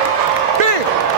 Big.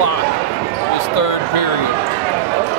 clock this third period.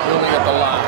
Dooly at the line.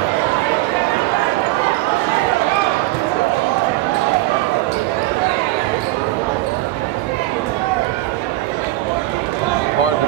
Hard to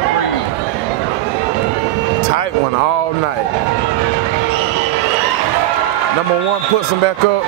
breathe. Tight one all night. Them back up.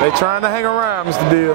They trying to hang around, Mr. Deal.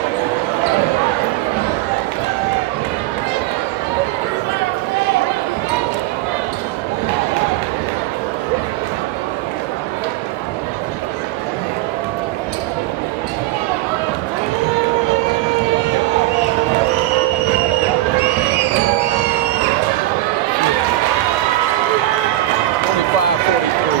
Twenty-five, forty-three.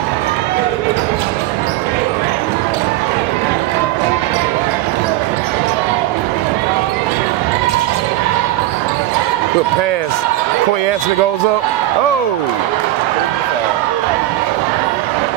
Good pass. Quay Ashley goes up. Oh!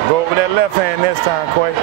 Go over that left hand this time, Quay.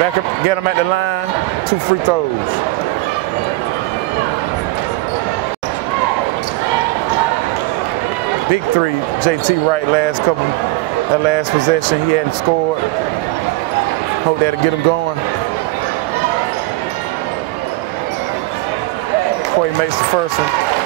Back up, get him at the line. Two free throws. Big three, JT Wright last couple, that last possession, he hadn't scored. Hope that'll get him going. Quay makes the first one.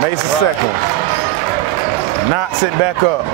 Makes the second. One. It back up.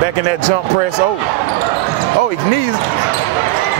Back in that jump press. Oh. Oh, he knees.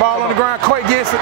Ball on the ground. Quay gets it.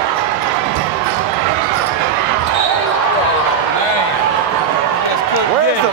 Where's the?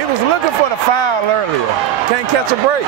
He was looking for the foul earlier. Can't catch a break.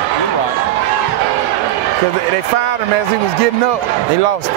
Because they fouled him as he was getting up. He lost.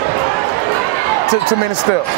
Took too many steps.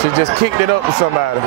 She just kicked it up to somebody.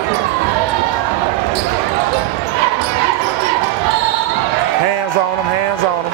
Hands on them, hands on them.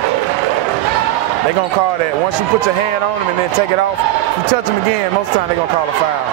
They gonna call that. Once you put your hand on them and then take it off, you touch them again, most of the time they're gonna call a foul.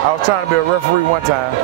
I was trying to be a referee one time.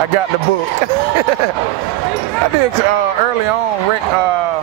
I got the book. I did uh, early on, Rick, uh,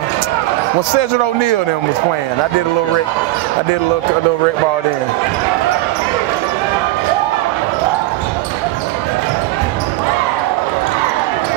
when Cedric O'Neal them was playing. I did a little Rick, I did a little, a little Rick ball then.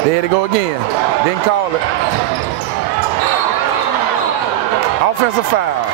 There to go again. Didn't call it. Offensive foul.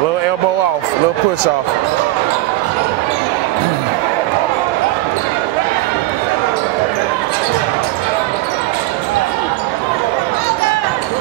Little elbow off, little push off.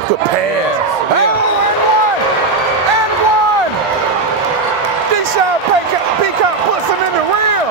Good pass. Oh, and one! And one! Deshaun Peacock, Peacock puts him in the rim.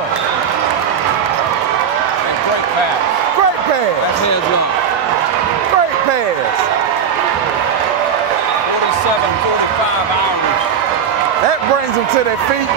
Great pass. Great pass. That's heads up. Great pass. 47, 45 hours. That brings them to their feet.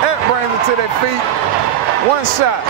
That brings them to their feet. One shot.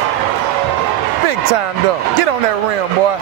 Big time dunk. Get on that rim, boy.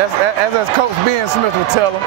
That's, as, as Coach Ben Smith would tell him,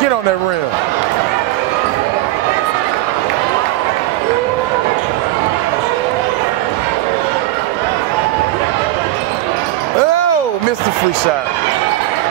get on that rim. Oh, missed the free shot.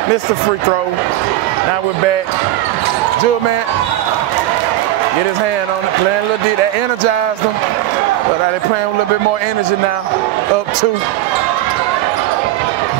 Missed the free throw. Now we're back. Jewelman, get his hand on it, playing a little deep. That energized them. But are they playing with a little bit more energy now? Up two.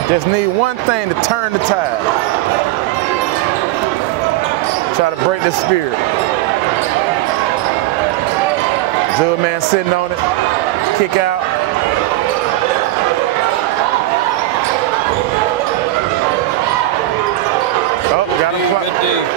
Just need one thing to turn the tide. Try to break the spirit. Jewelman sitting on it. Kick out.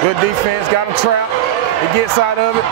Good defense, got him trapped. He gets out of it.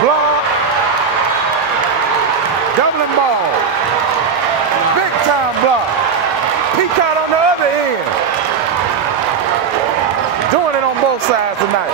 Block. Doubling ball. Big time block. Peacock on the other end. Doing it on both sides tonight.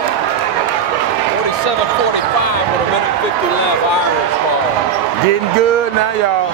47-45 with a minute 50 left. Irish ball. Getting good now, y'all.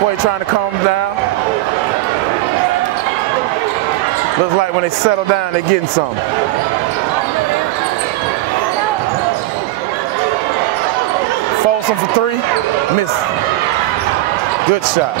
Quay trying to calm down. Looks like when they settle down, they're getting some. Folsom for three, miss. Good shot.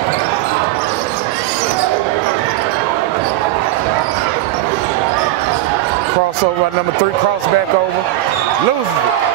Crossover number three, cross back over, loses it.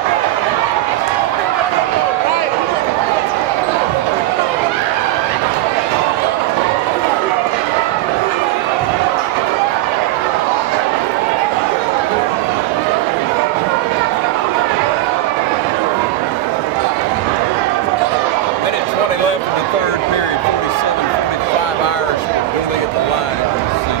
Minute 20 left in the third period. 47-45 Irish. Dooly at the line. Let's see.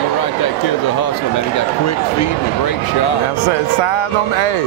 You're right, that kid's a hustler, man. He got quick feet and a great shot. I'm saying size on A.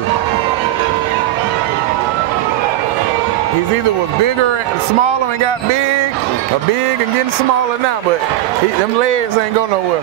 He's either was bigger and smaller and got big, or big and getting smaller now, but he, them legs ain't going nowhere.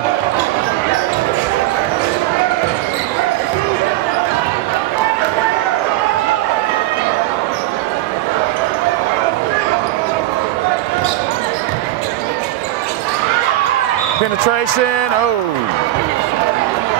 Penetration, oh.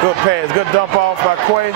Good pass, good dump off by Quay.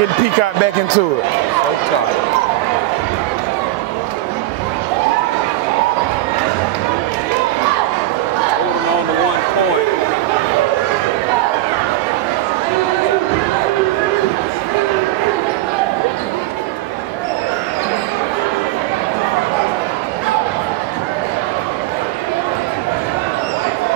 Getting Peacock back into it.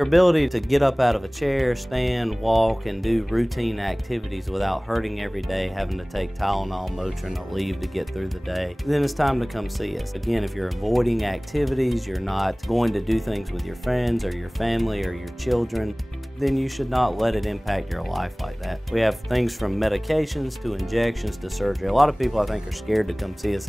Your ability to get up out of a chair, stand, walk, and do routine activities without hurting every day, having to take Tylenol, Motrin, or leave to get through the day, then it's time to come see us. Again, if you're avoiding activities, you're not going to do things with your friends or your family or your children, then you should not let it impact your life like that. We have things from medications to injections to surgery. A lot of people I think are scared to come see us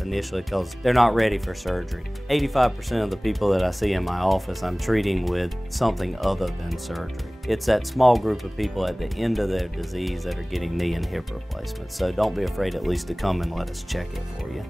initially because they're not ready for surgery. 85% of the people that I see in my office I'm treating with something other than surgery. It's that small group of people at the end of their disease that are getting knee and hip replacements. So don't be afraid at least to come and let us check it for you.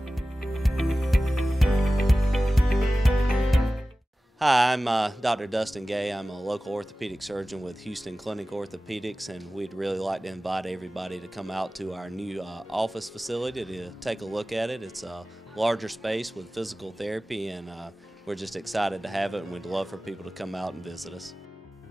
Hi, I'm uh, Dr. Dustin Gay. I'm a local orthopedic surgeon with Houston Clinic Orthopedics, and we'd really like to invite everybody to come out to our new uh, office facility to take a look at it. It's a larger space with physical therapy, and uh, we're just excited to have it, and we'd love for people to come out and visit us.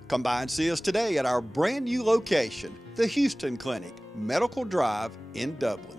Come by and see us today at our brand new location, the Houston Clinic, Medical Drive in Dublin.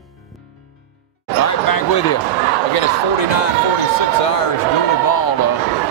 All right, back with you. Again, it's 49-46 Irish. Dooly ball though.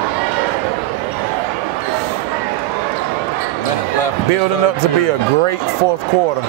Minute Building up to be a great fourth quarter.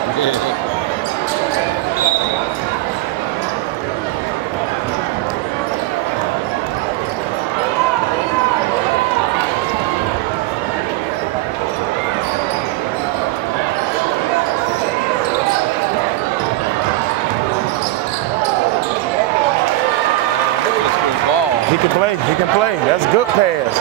He can play. He can play. That's a good pass.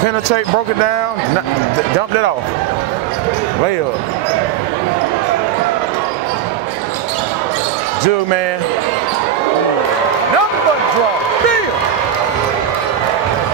Penetrate, broke it down, dumped it off. Layup. Jug man. Number draw. Bill.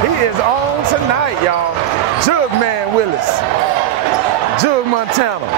He is on tonight, y'all. Jug man Willis. Jug Montana. 52-48.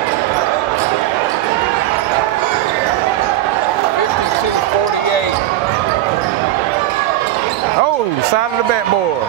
Oh, side of the backboard.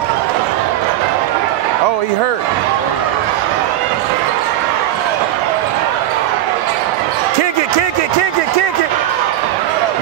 Oh, he hurt. Kick it, kick it, kick it, kick it.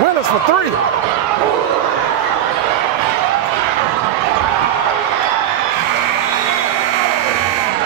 Willis for three.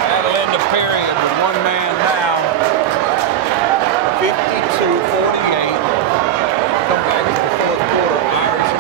That'll end the period with one man now. 52-48. Come back to the fourth quarter. Irish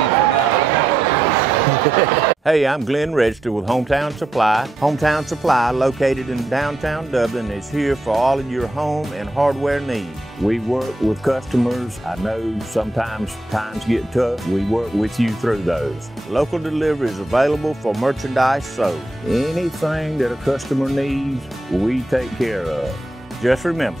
lead. Hey, I'm Glenn Register with Hometown Supply. Hometown Supply, located in downtown Dublin, is here for all of your home and hardware needs. We work with customers. I know sometimes times get tough. We work with you through those. Local delivery is available for merchandise sold. Anything that a customer needs, we take care of. Just remember,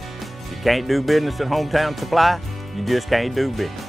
you can't do business at Hometown Supply, you just can't do business.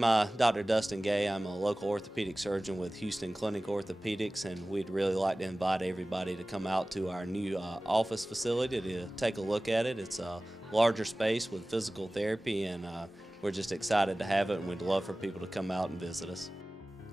I'm uh, Dr. Dustin Gay. I'm a local orthopedic surgeon with Houston Clinic Orthopedics, and we'd really like to invite everybody to come out to our new uh, office facility to take a look at it. It's a larger space with physical therapy, and uh, we're just excited to have it, and we'd love for people to come out and visit us.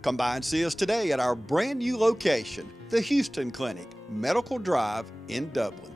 Come by and see us today at our brand new location, the Houston Clinic, Medical Drive in Dublin.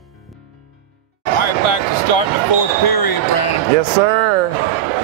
All right, back to starting the fourth period, Brandon. Yes, sir.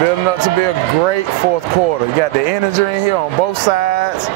Building up to be a great fourth quarter. You got the energy in here on both sides.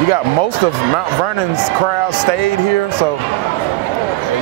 You got most of Mount Vernon's crowd stayed here, so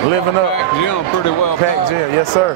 living up. Packed gym pretty well. Packed gym, yes, sir.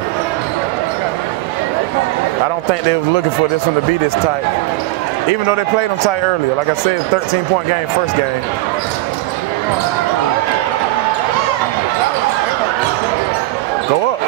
I don't think they were looking for this one to be this tight. Even though they played them tight earlier. Like I said, 13 point game, first game. Go up.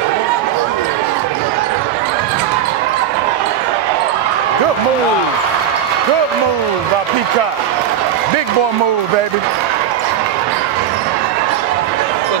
Good move. Good move by Peacock. Big boy move, baby.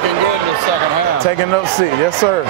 Looking good in the second half. Taking no seat. Yes, sir.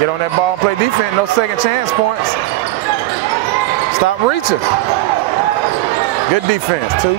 Get on that ball and play defense. No second chance points. Stop reaching. Good defense, too.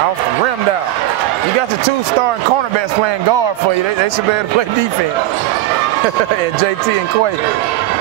Off rimmed out. You got the two starting cornerbacks playing guard for you. They, they should be able to play defense. and JT and Quay.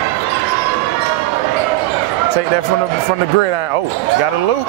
Take that from the from the gridiron. Oh, got a loop.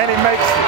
And he makes it.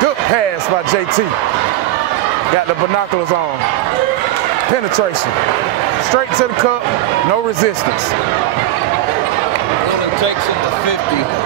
56-48. Good pass by JT. Got the binoculars on. Penetration. Straight to the cup, no resistance. Takes it to 50.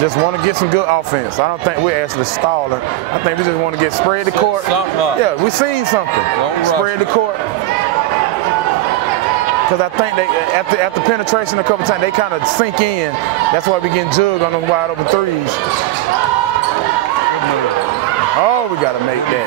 Just want to get some good offense. I don't think we're actually stalling. I think we just want to get spread the court. Yeah, we seen something. Spread the court. Because I think they after after penetration a couple times they kind of sink in. That's why we getting jugged on them wide open threes. Oh, we got to make that.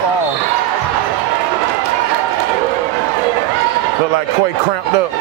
Look like Quay cramped up.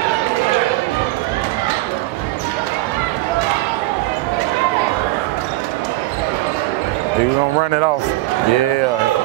Was gonna run it off. Yeah.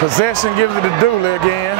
Possession gives it to Dooly again.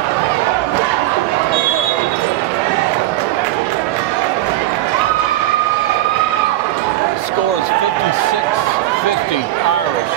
Score is 56-50 Irish.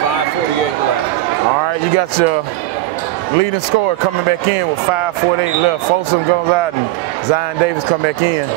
5.48 left. All right, you got your leading scorer coming back in with 5.48 left. Folsom goes out and Zion Davis come back in,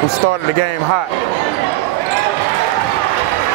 who started the game hot.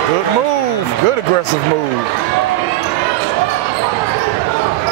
Good move, good aggressive move.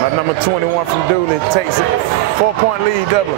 My number 21 from Dooly takes it. Four point lead, Dublin.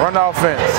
Run offense.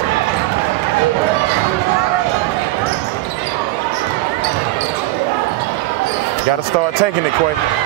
Got to start taking it, Quay.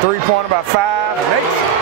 Three pointer by five. Makes it.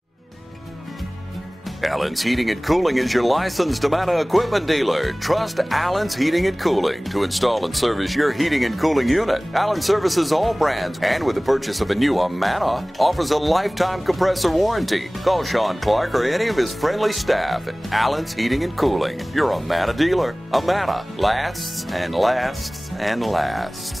Allen's Heating and Cooling is your licensed Amana equipment dealer. Trust Allen's Heating and Cooling to install and service your heating and cooling unit. Allen services all brands and with the purchase of a new Amana offers a lifetime compressor warranty. Call Sean Clark or any of his friendly staff at Allen's Heating and Cooling, your Amana dealer. Amana lasts and lasts and lasts.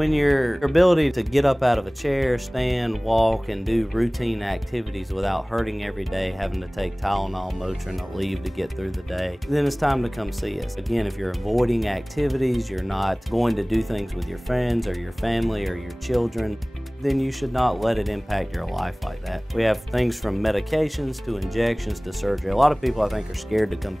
When your ability to get up out of a chair, stand, walk, and do routine activities without hurting every day, having to take Tylenol, Motrin, or leave to get through the day, then it's time to come see us. Again, if you're avoiding activities, you're not going to do things with your friends or your family or your children, then you should not let it impact your life like that. We have things from medications to injections to surgery. A lot of people I think are scared to come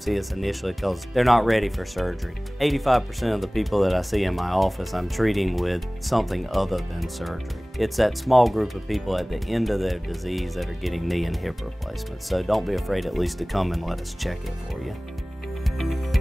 see us initially because they're not ready for surgery. 85% of the people that I see in my office I'm treating with something other than surgery. It's that small group of people at the end of their disease that are getting knee and hip replacements. So don't be afraid at least to come and let us check it for you.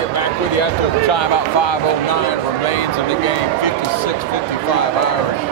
Right back with you after the timeout. 5.09 remains in the game. 56-55 Irish.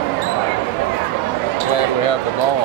Glad we have the ball.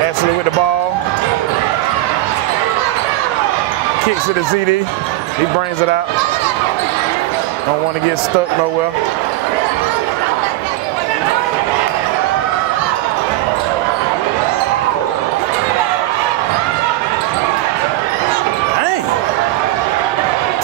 Ashley with the ball. Kicks it to ZD. He brings it out. Don't want to get stuck nowhere.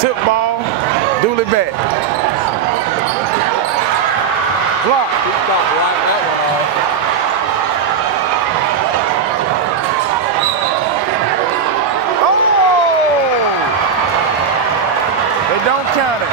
Tip ball, Dooly back. Block. They don't count it.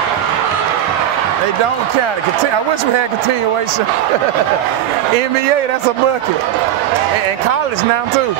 They don't count it. I wish we had continuation. NBA, that's a bucket. And, and college now too.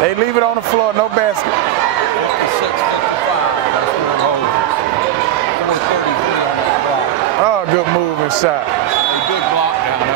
They leave it on the floor, no basket. Oh, good move and. A block down there.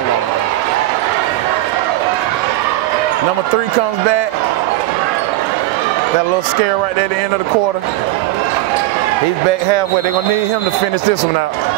Number three comes back. That little scare right there at the end of the quarter. He's back halfway. They're gonna need him to finish this one out.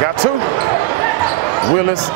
Got two. Willis.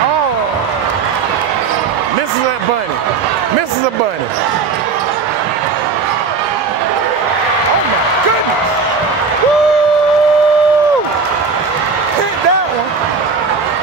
Oh. Misses that bunny. Misses a bunny. Oh my goodness. Woo! Hit that one.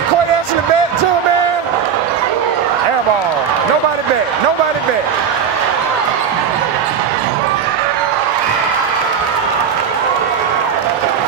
Coy Ashley back too, man. Air ball. Nobody back. Nobody back.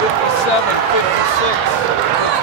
Fifty-seven, fifty-six.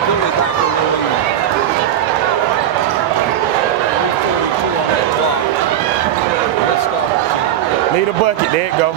Dooly back in the lead. 242 on that clock. Missed off. There it go.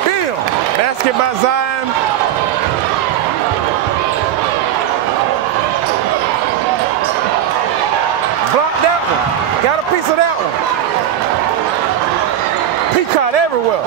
Bam! Basket by Zion. Block that one. Got a piece of that one. Peacock everywhere.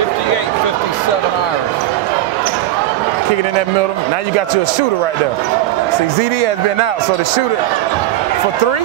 58, 57 Irish. Kick it in that middle. Now you got you a shooter right there. See, ZD has been out, so the shooter for three.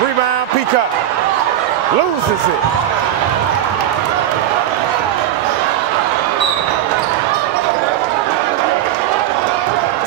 Rebound, Peacock. Loses it.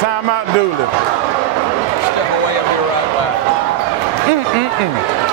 Timeout, Dooly. Step away right. Mm-mm-mm.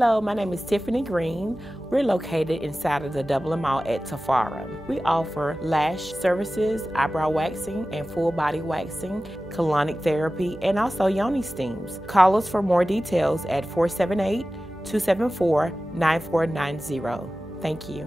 Hello, my name is Tiffany Green. We're located inside of the Dublin Mall at Tafarum. We offer lash services, eyebrow waxing, and full body waxing, colonic therapy, and also yoni steams. Call us for more details at 478 274 9490. Thank you.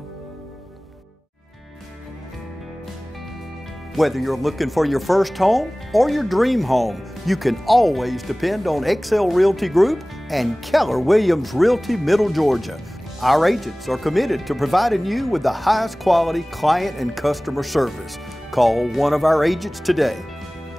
Whether you're looking for your first home or your dream home, you can always depend on XL Realty Group and Keller Williams Realty Middle Georgia. Our agents are committed to providing you with the highest quality client and customer service. Call one of our agents today.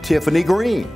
Tiffany Green,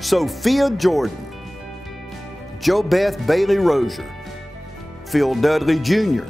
Sophia Jordan, Jo Beth Bailey Rozier, Phil Dudley Jr.,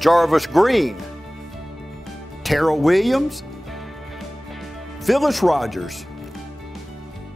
Jarvis Green, Tara Williams, Phyllis Rogers,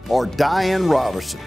or Diane Robertson.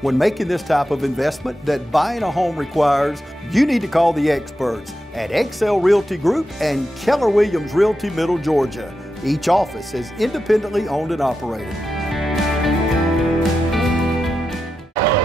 When making this type of investment that buying a home requires, you need to call the experts at XL Realty Group and Keller Williams Realty Middle Georgia. Each office is independently owned and operated.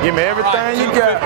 Give me everything right, you got.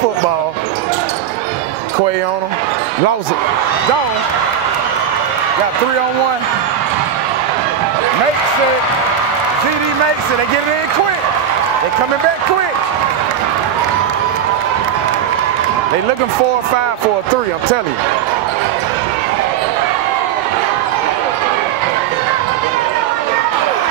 Football. Quay on him. Lost it. Gone. Got three on one. Makes it. GD makes it. They get it in quick. They're coming back quick. They looking for a five for a three, I'm telling you.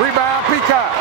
Rebound Peacock.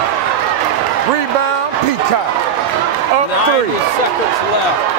Rebound Peacock. Up 90 three. seconds left.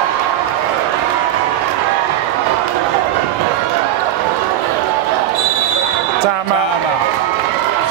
Timeout.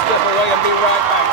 Step away and be right back.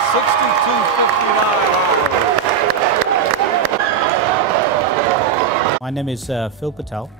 62-59 My name is uh, Phil Patel.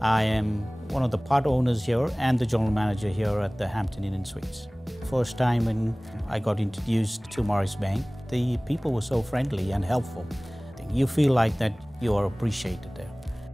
I am one of the part owners here and the general manager here at the Hampton Inn and Suites. First time when I got introduced to Morris Bank, the people were so friendly and helpful. You feel like that you are appreciated there.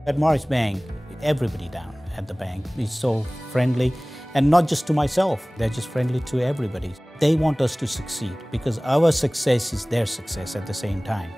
At Morris Bank, everybody down at the bank is so friendly and not just to myself, they're just friendly to everybody. They want us to succeed because our success is their success at the same time.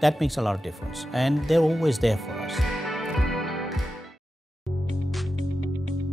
That makes a lot of difference and they're always there for us.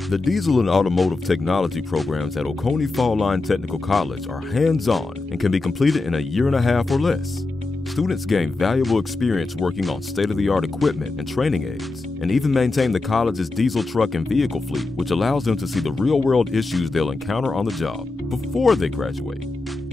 The diesel and automotive technology programs at Oconee Fall Line Technical College are hands on and can be completed in a year and a half or less. Students gain valuable experience working on state of the art equipment and training aids, and even maintain the college's diesel truck and vehicle fleet, which allows them to see the real world issues they'll encounter on the job before they graduate.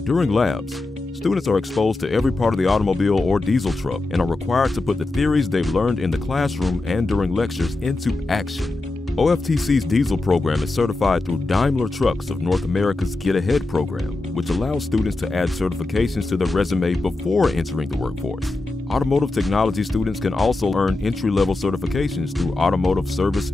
During labs, students are exposed to every part of the automobile or diesel truck and are required to put the theories they've learned in the classroom and during lectures into action. OFTC's diesel program is certified through Daimler Trucks of North America's Get Ahead program, which allows students to add certifications to their resume before entering the workforce. Automotive technology students can also earn entry level certifications through Automotive Service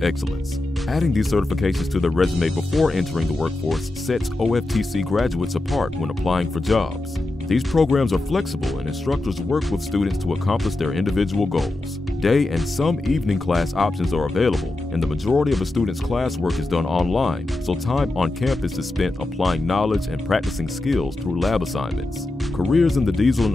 Excellence. Adding these certifications to their resume before entering the workforce sets OFTC graduates apart when applying for jobs. These programs are flexible and instructors work with students to accomplish their individual goals. Day and some evening class options are available, and the majority of a student's classwork is done online, so time on campus is spent applying knowledge and practicing skills through lab assignments. Careers in the diesel and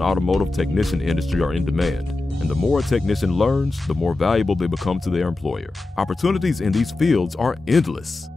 automotive technician industry are in demand, and the more a technician learns, the more valuable they become to their employer. Opportunities in these fields are endless.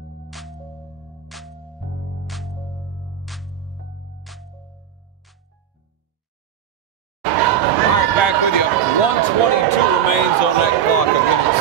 back with you. 122 remains on that clock. A minute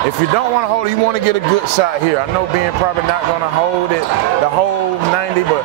62.59. If you don't want to hold it, you want to get a good shot here. I know Ben probably not going to hold it the whole 90, but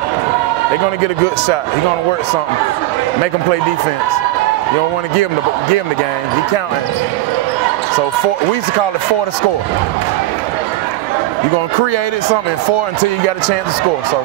they're going to get a good shot. He's going to work something, make him play defense. You don't want to give him the give him the game. He counting. So four, we used to call it four to score. You're gonna create it something four until you got a chance to score. So,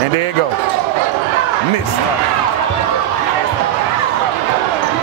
and there you go, miss.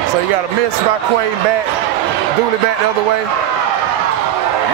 So you got a miss by Quay back, Dooly back the other way.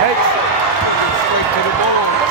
Makes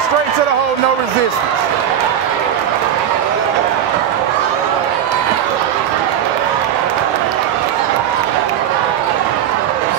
straight to the hole, no resistance.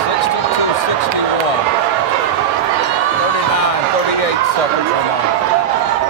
Sixty-two, sixty-one. Thirty-nine, thirty-eight seconds remaining.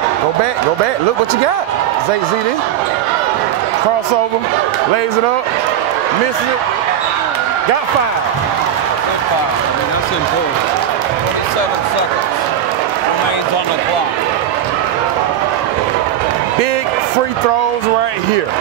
Go back, go back. Look what you got. Zay ZD. Crossover, lays it up, misses it. Got five. Good foul. I mean, that's important. Twenty-seven seconds remains on the clock. Big free throws right here.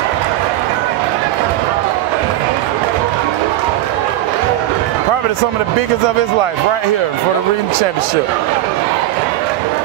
Probably some of the biggest of his life right here for the Reading Championship.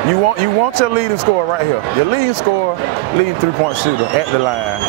You want you want your leading scorer right here. Your leading scorer, leading three-point shooter at the line.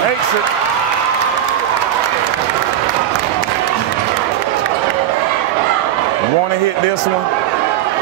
Makes it. Want to hit this one,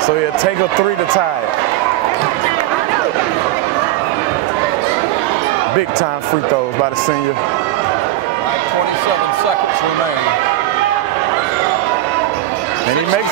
so he'll take a three to tie it. Big time free throws by the senior. Twenty-seven seconds remain. And he makes.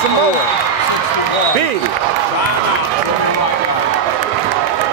Big,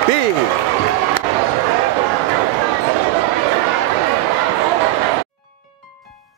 big.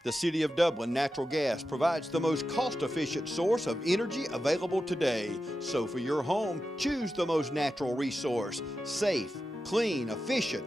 The City of Dublin Natural Gas provides the most cost-efficient source of energy available today. So for your home, choose the most natural resource. Safe, clean, efficient.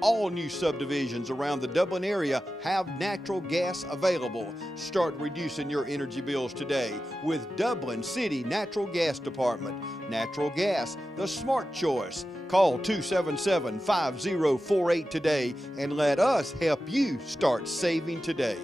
All new subdivisions around the Dublin area have natural gas available. Start reducing your energy bills today with Dublin City Natural Gas Department. Natural gas, the smart choice. Call 277 5048 today and let us help you start saving today.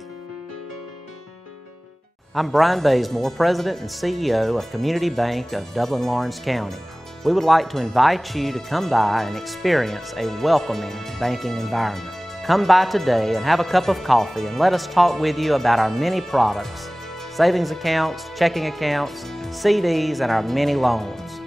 I'm Brian Bazemore, President and CEO of Community Bank of Dublin Laurens County. We would like to invite you to come by and experience a welcoming banking environment. Come by today and have a cup of coffee and let us talk with you about our many products, savings accounts, checking accounts, CDs, and our many loans.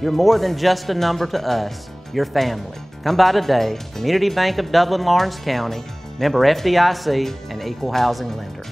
You're more than just a number to us, you're family. Come by today, Community Bank of Dublin Laurens County, member FDIC, and equal housing lender.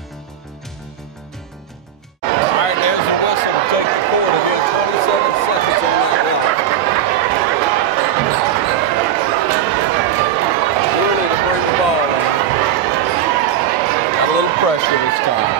All right, there's the whistle to take the court again. 27 seconds on that clock. Really to bring the ball in. Got a little pressure this time.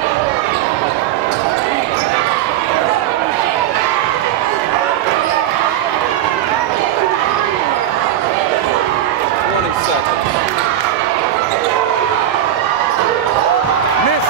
Twenty seconds. Miss.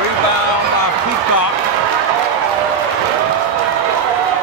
Rebound by Peacock.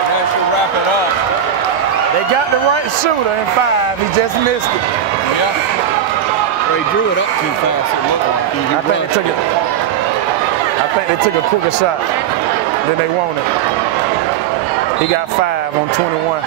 That should wrap it up. They got the right shooter in five. He just missed it. Yeah. They drew it up too fast. It looked like he I think they took it. I think they took a quicker shot than they wanted. He got five on 21.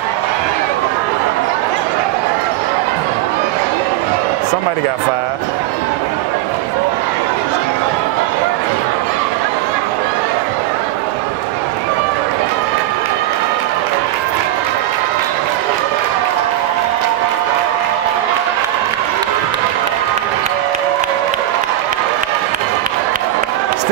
Somebody got five.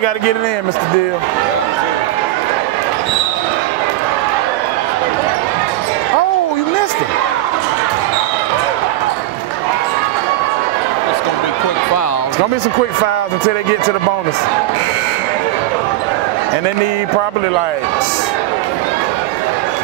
they got to get it in, Mr. Deal. Oh, you missed it. It's going to be quick fouls. It's going to be some quick fouls until they get to the bonus. And they need probably like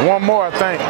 one more, I think,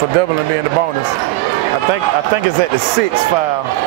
for doubling being the bonus. I think I think it's at the six foul.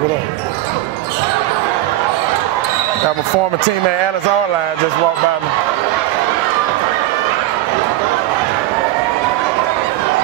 Whoo! Got my former teammate Alice Arline just walked by me.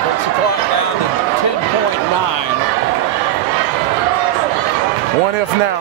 Puts the down 10.9. One if now.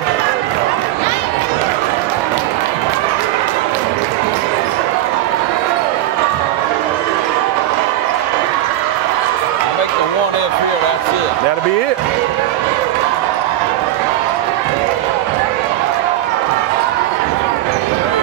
Make the one if here, that's it. That'll be it.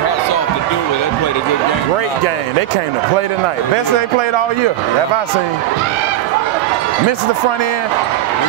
Hats off to Dooly. They played a good game. Great game. They came to play tonight. Best they played all year. Have I seen? Misses the front end,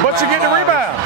but you get the rebound.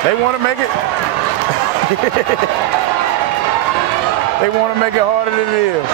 They want to make it. they want to make it harder than it is.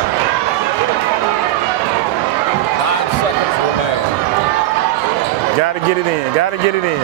Got to get it in. Got to get it in.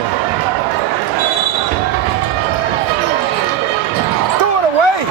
Threw it away.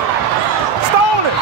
Stole it.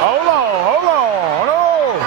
Hold on, hold on, hold on.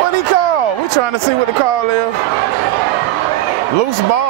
What he call? We trying to see what the call is. Loose ball.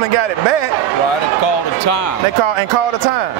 Like got it back. Right, it called a time. They call and called a time.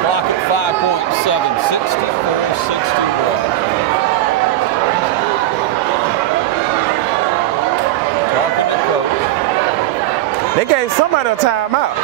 Clock at 5.7, 64, 61. Talking to coach. They gave somebody a timeout.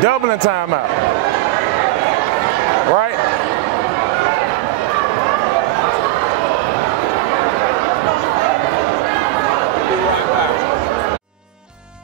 Dublin timeout. Right?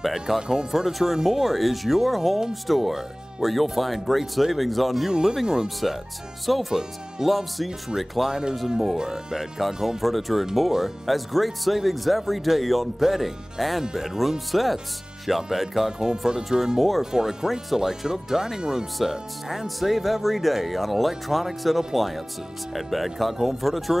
Badcock Home Furniture and More is your home store where you'll find great savings on new living room sets, sofas, love seats, recliners, and more. Badcock Home Furniture and More has great savings every day on bedding and bedroom sets. Shop Badcock Home Furniture and More for a great selection of dining room sets and save every day on electronics and appliances at Badcock Home Furniture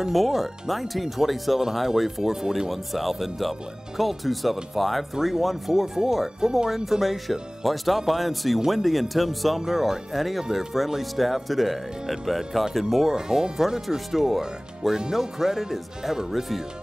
and More, 1927 Highway 441 South in Dublin. Call 275 3144 for more information or stop by and see Wendy and Tim Sumner or any of their friendly staff today at Badcock and More Home Furniture Store, where no credit is ever refused.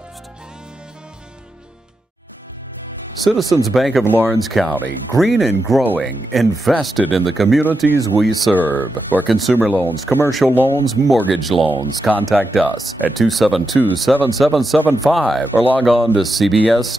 Citizens Bank of Laurens County, green and growing, invested in the communities we serve. For consumer loans, commercial loans, mortgage loans, contact us at 272-7775 or log on to cbs-lc.com.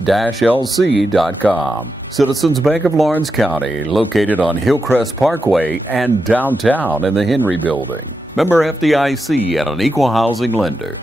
Citizens Bank of Laurens County, located on Hillcrest Parkway and downtown in the Henry Building. Member FDIC and an equal housing lender.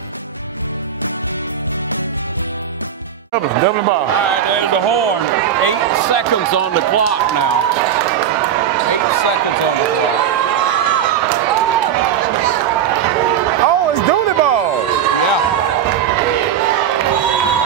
Dublin ball. All right, there's the horn. Eight seconds on the clock now. Eight seconds on the clock. Oh, it's Dooly ball. Yeah.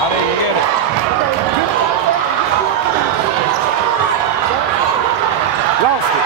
I didn't get it. Lost it.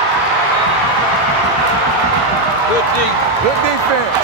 Good deep. Good defense.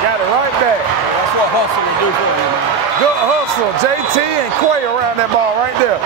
Got it right back. That's what hustle will do for you, man. Good hustle. JT and Quay around that ball right there.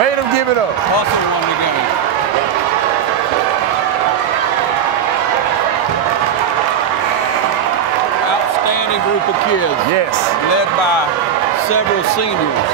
Made him give it up. Hustle won the game. Outstanding group of kids. Yes. Led by several seniors.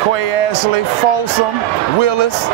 Quay Ashley, Folsom, Willis,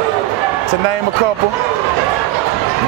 to name a couple.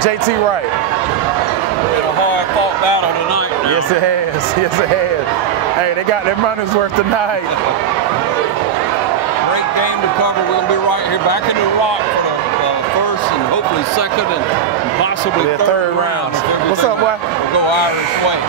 JT Wright. Hard fought battle tonight. now. Yes, it has. Yes, it has. Hey, they got their money's worth tonight. Great game to cover. We'll be right here back in the rock for the uh, first and hopefully second and possibly The third, third round. What's up, boy? Will go Irish way.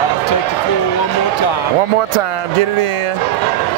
I'll take the floor one more time. One more time, get it in,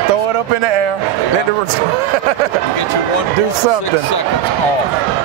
throw it up in the air, let to do something. Six seconds off.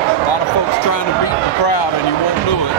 A lot of folks trying to beat the crowd and you won't do it.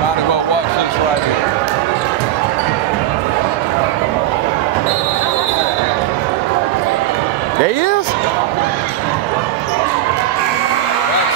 Might as well watch this right here. There he is. That's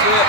it.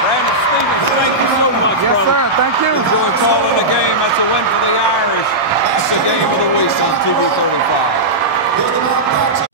Brandon Stevens, thank you so much, Yes, brother. sir. Thank you. Enjoy calling the game. That's a win for the Irish. That's the game of the week on TV 35.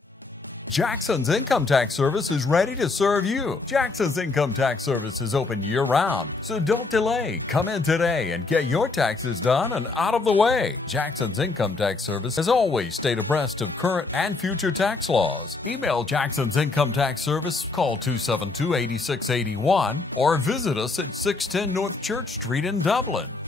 Jackson's Income Tax Service is ready to serve you. Jackson's Income Tax Service is open year round, so don't delay. Come in today and get your taxes done and out of the way. Jackson's Income Tax Service has always stayed abreast of current and future tax laws. Email Jackson's Income Tax Service, call 272 8681, or visit us at 610 North Church Street in Dublin.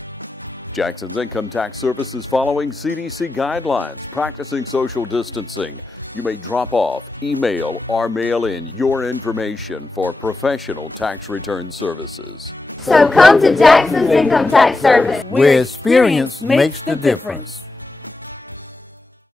Jackson's Income Tax Service is following CDC guidelines, practicing social distancing. You may drop off, email, or mail in your information for professional tax return services. So come to Jackson's Income Tax Service. Where experience makes the difference.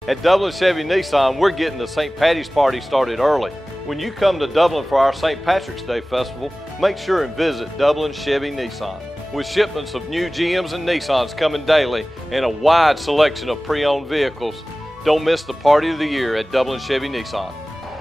At Dublin Chevy Nissan, we're getting the St. Patty's Party started early. When you come to Dublin for our St. Patrick's Day Festival, make sure and visit Dublin Chevy Nissan. With shipments of new GMs and Nissans coming daily and a wide selection of pre-owned vehicles, don't miss the party of the year at Dublin Chevy Nissan.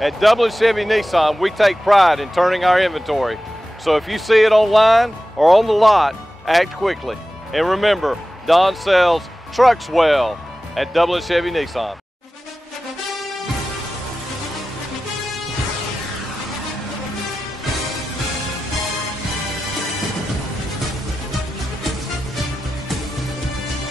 At Dublin Chevy Nissan, we take pride in turning our inventory. So if you see it online or on the lot, act quickly. And remember, Don sells trucks well at Dublin Chevy Nissan.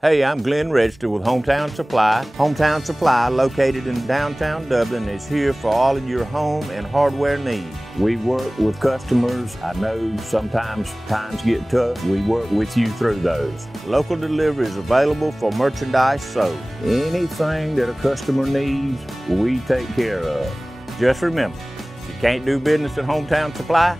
Hey, I'm Glenn Register with Hometown Supply. Hometown Supply, located in downtown Dublin, is here for all of your home and hardware needs. We work with customers. I know sometimes times get tough. We work with you through those. Local delivery is available for merchandise sold. Anything that a customer needs, we take care of. Just remember, you can't do business at Hometown Supply,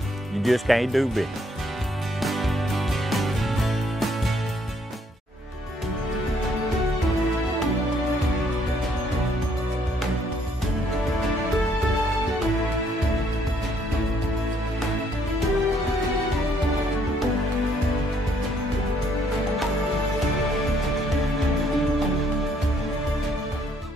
you just can't do business.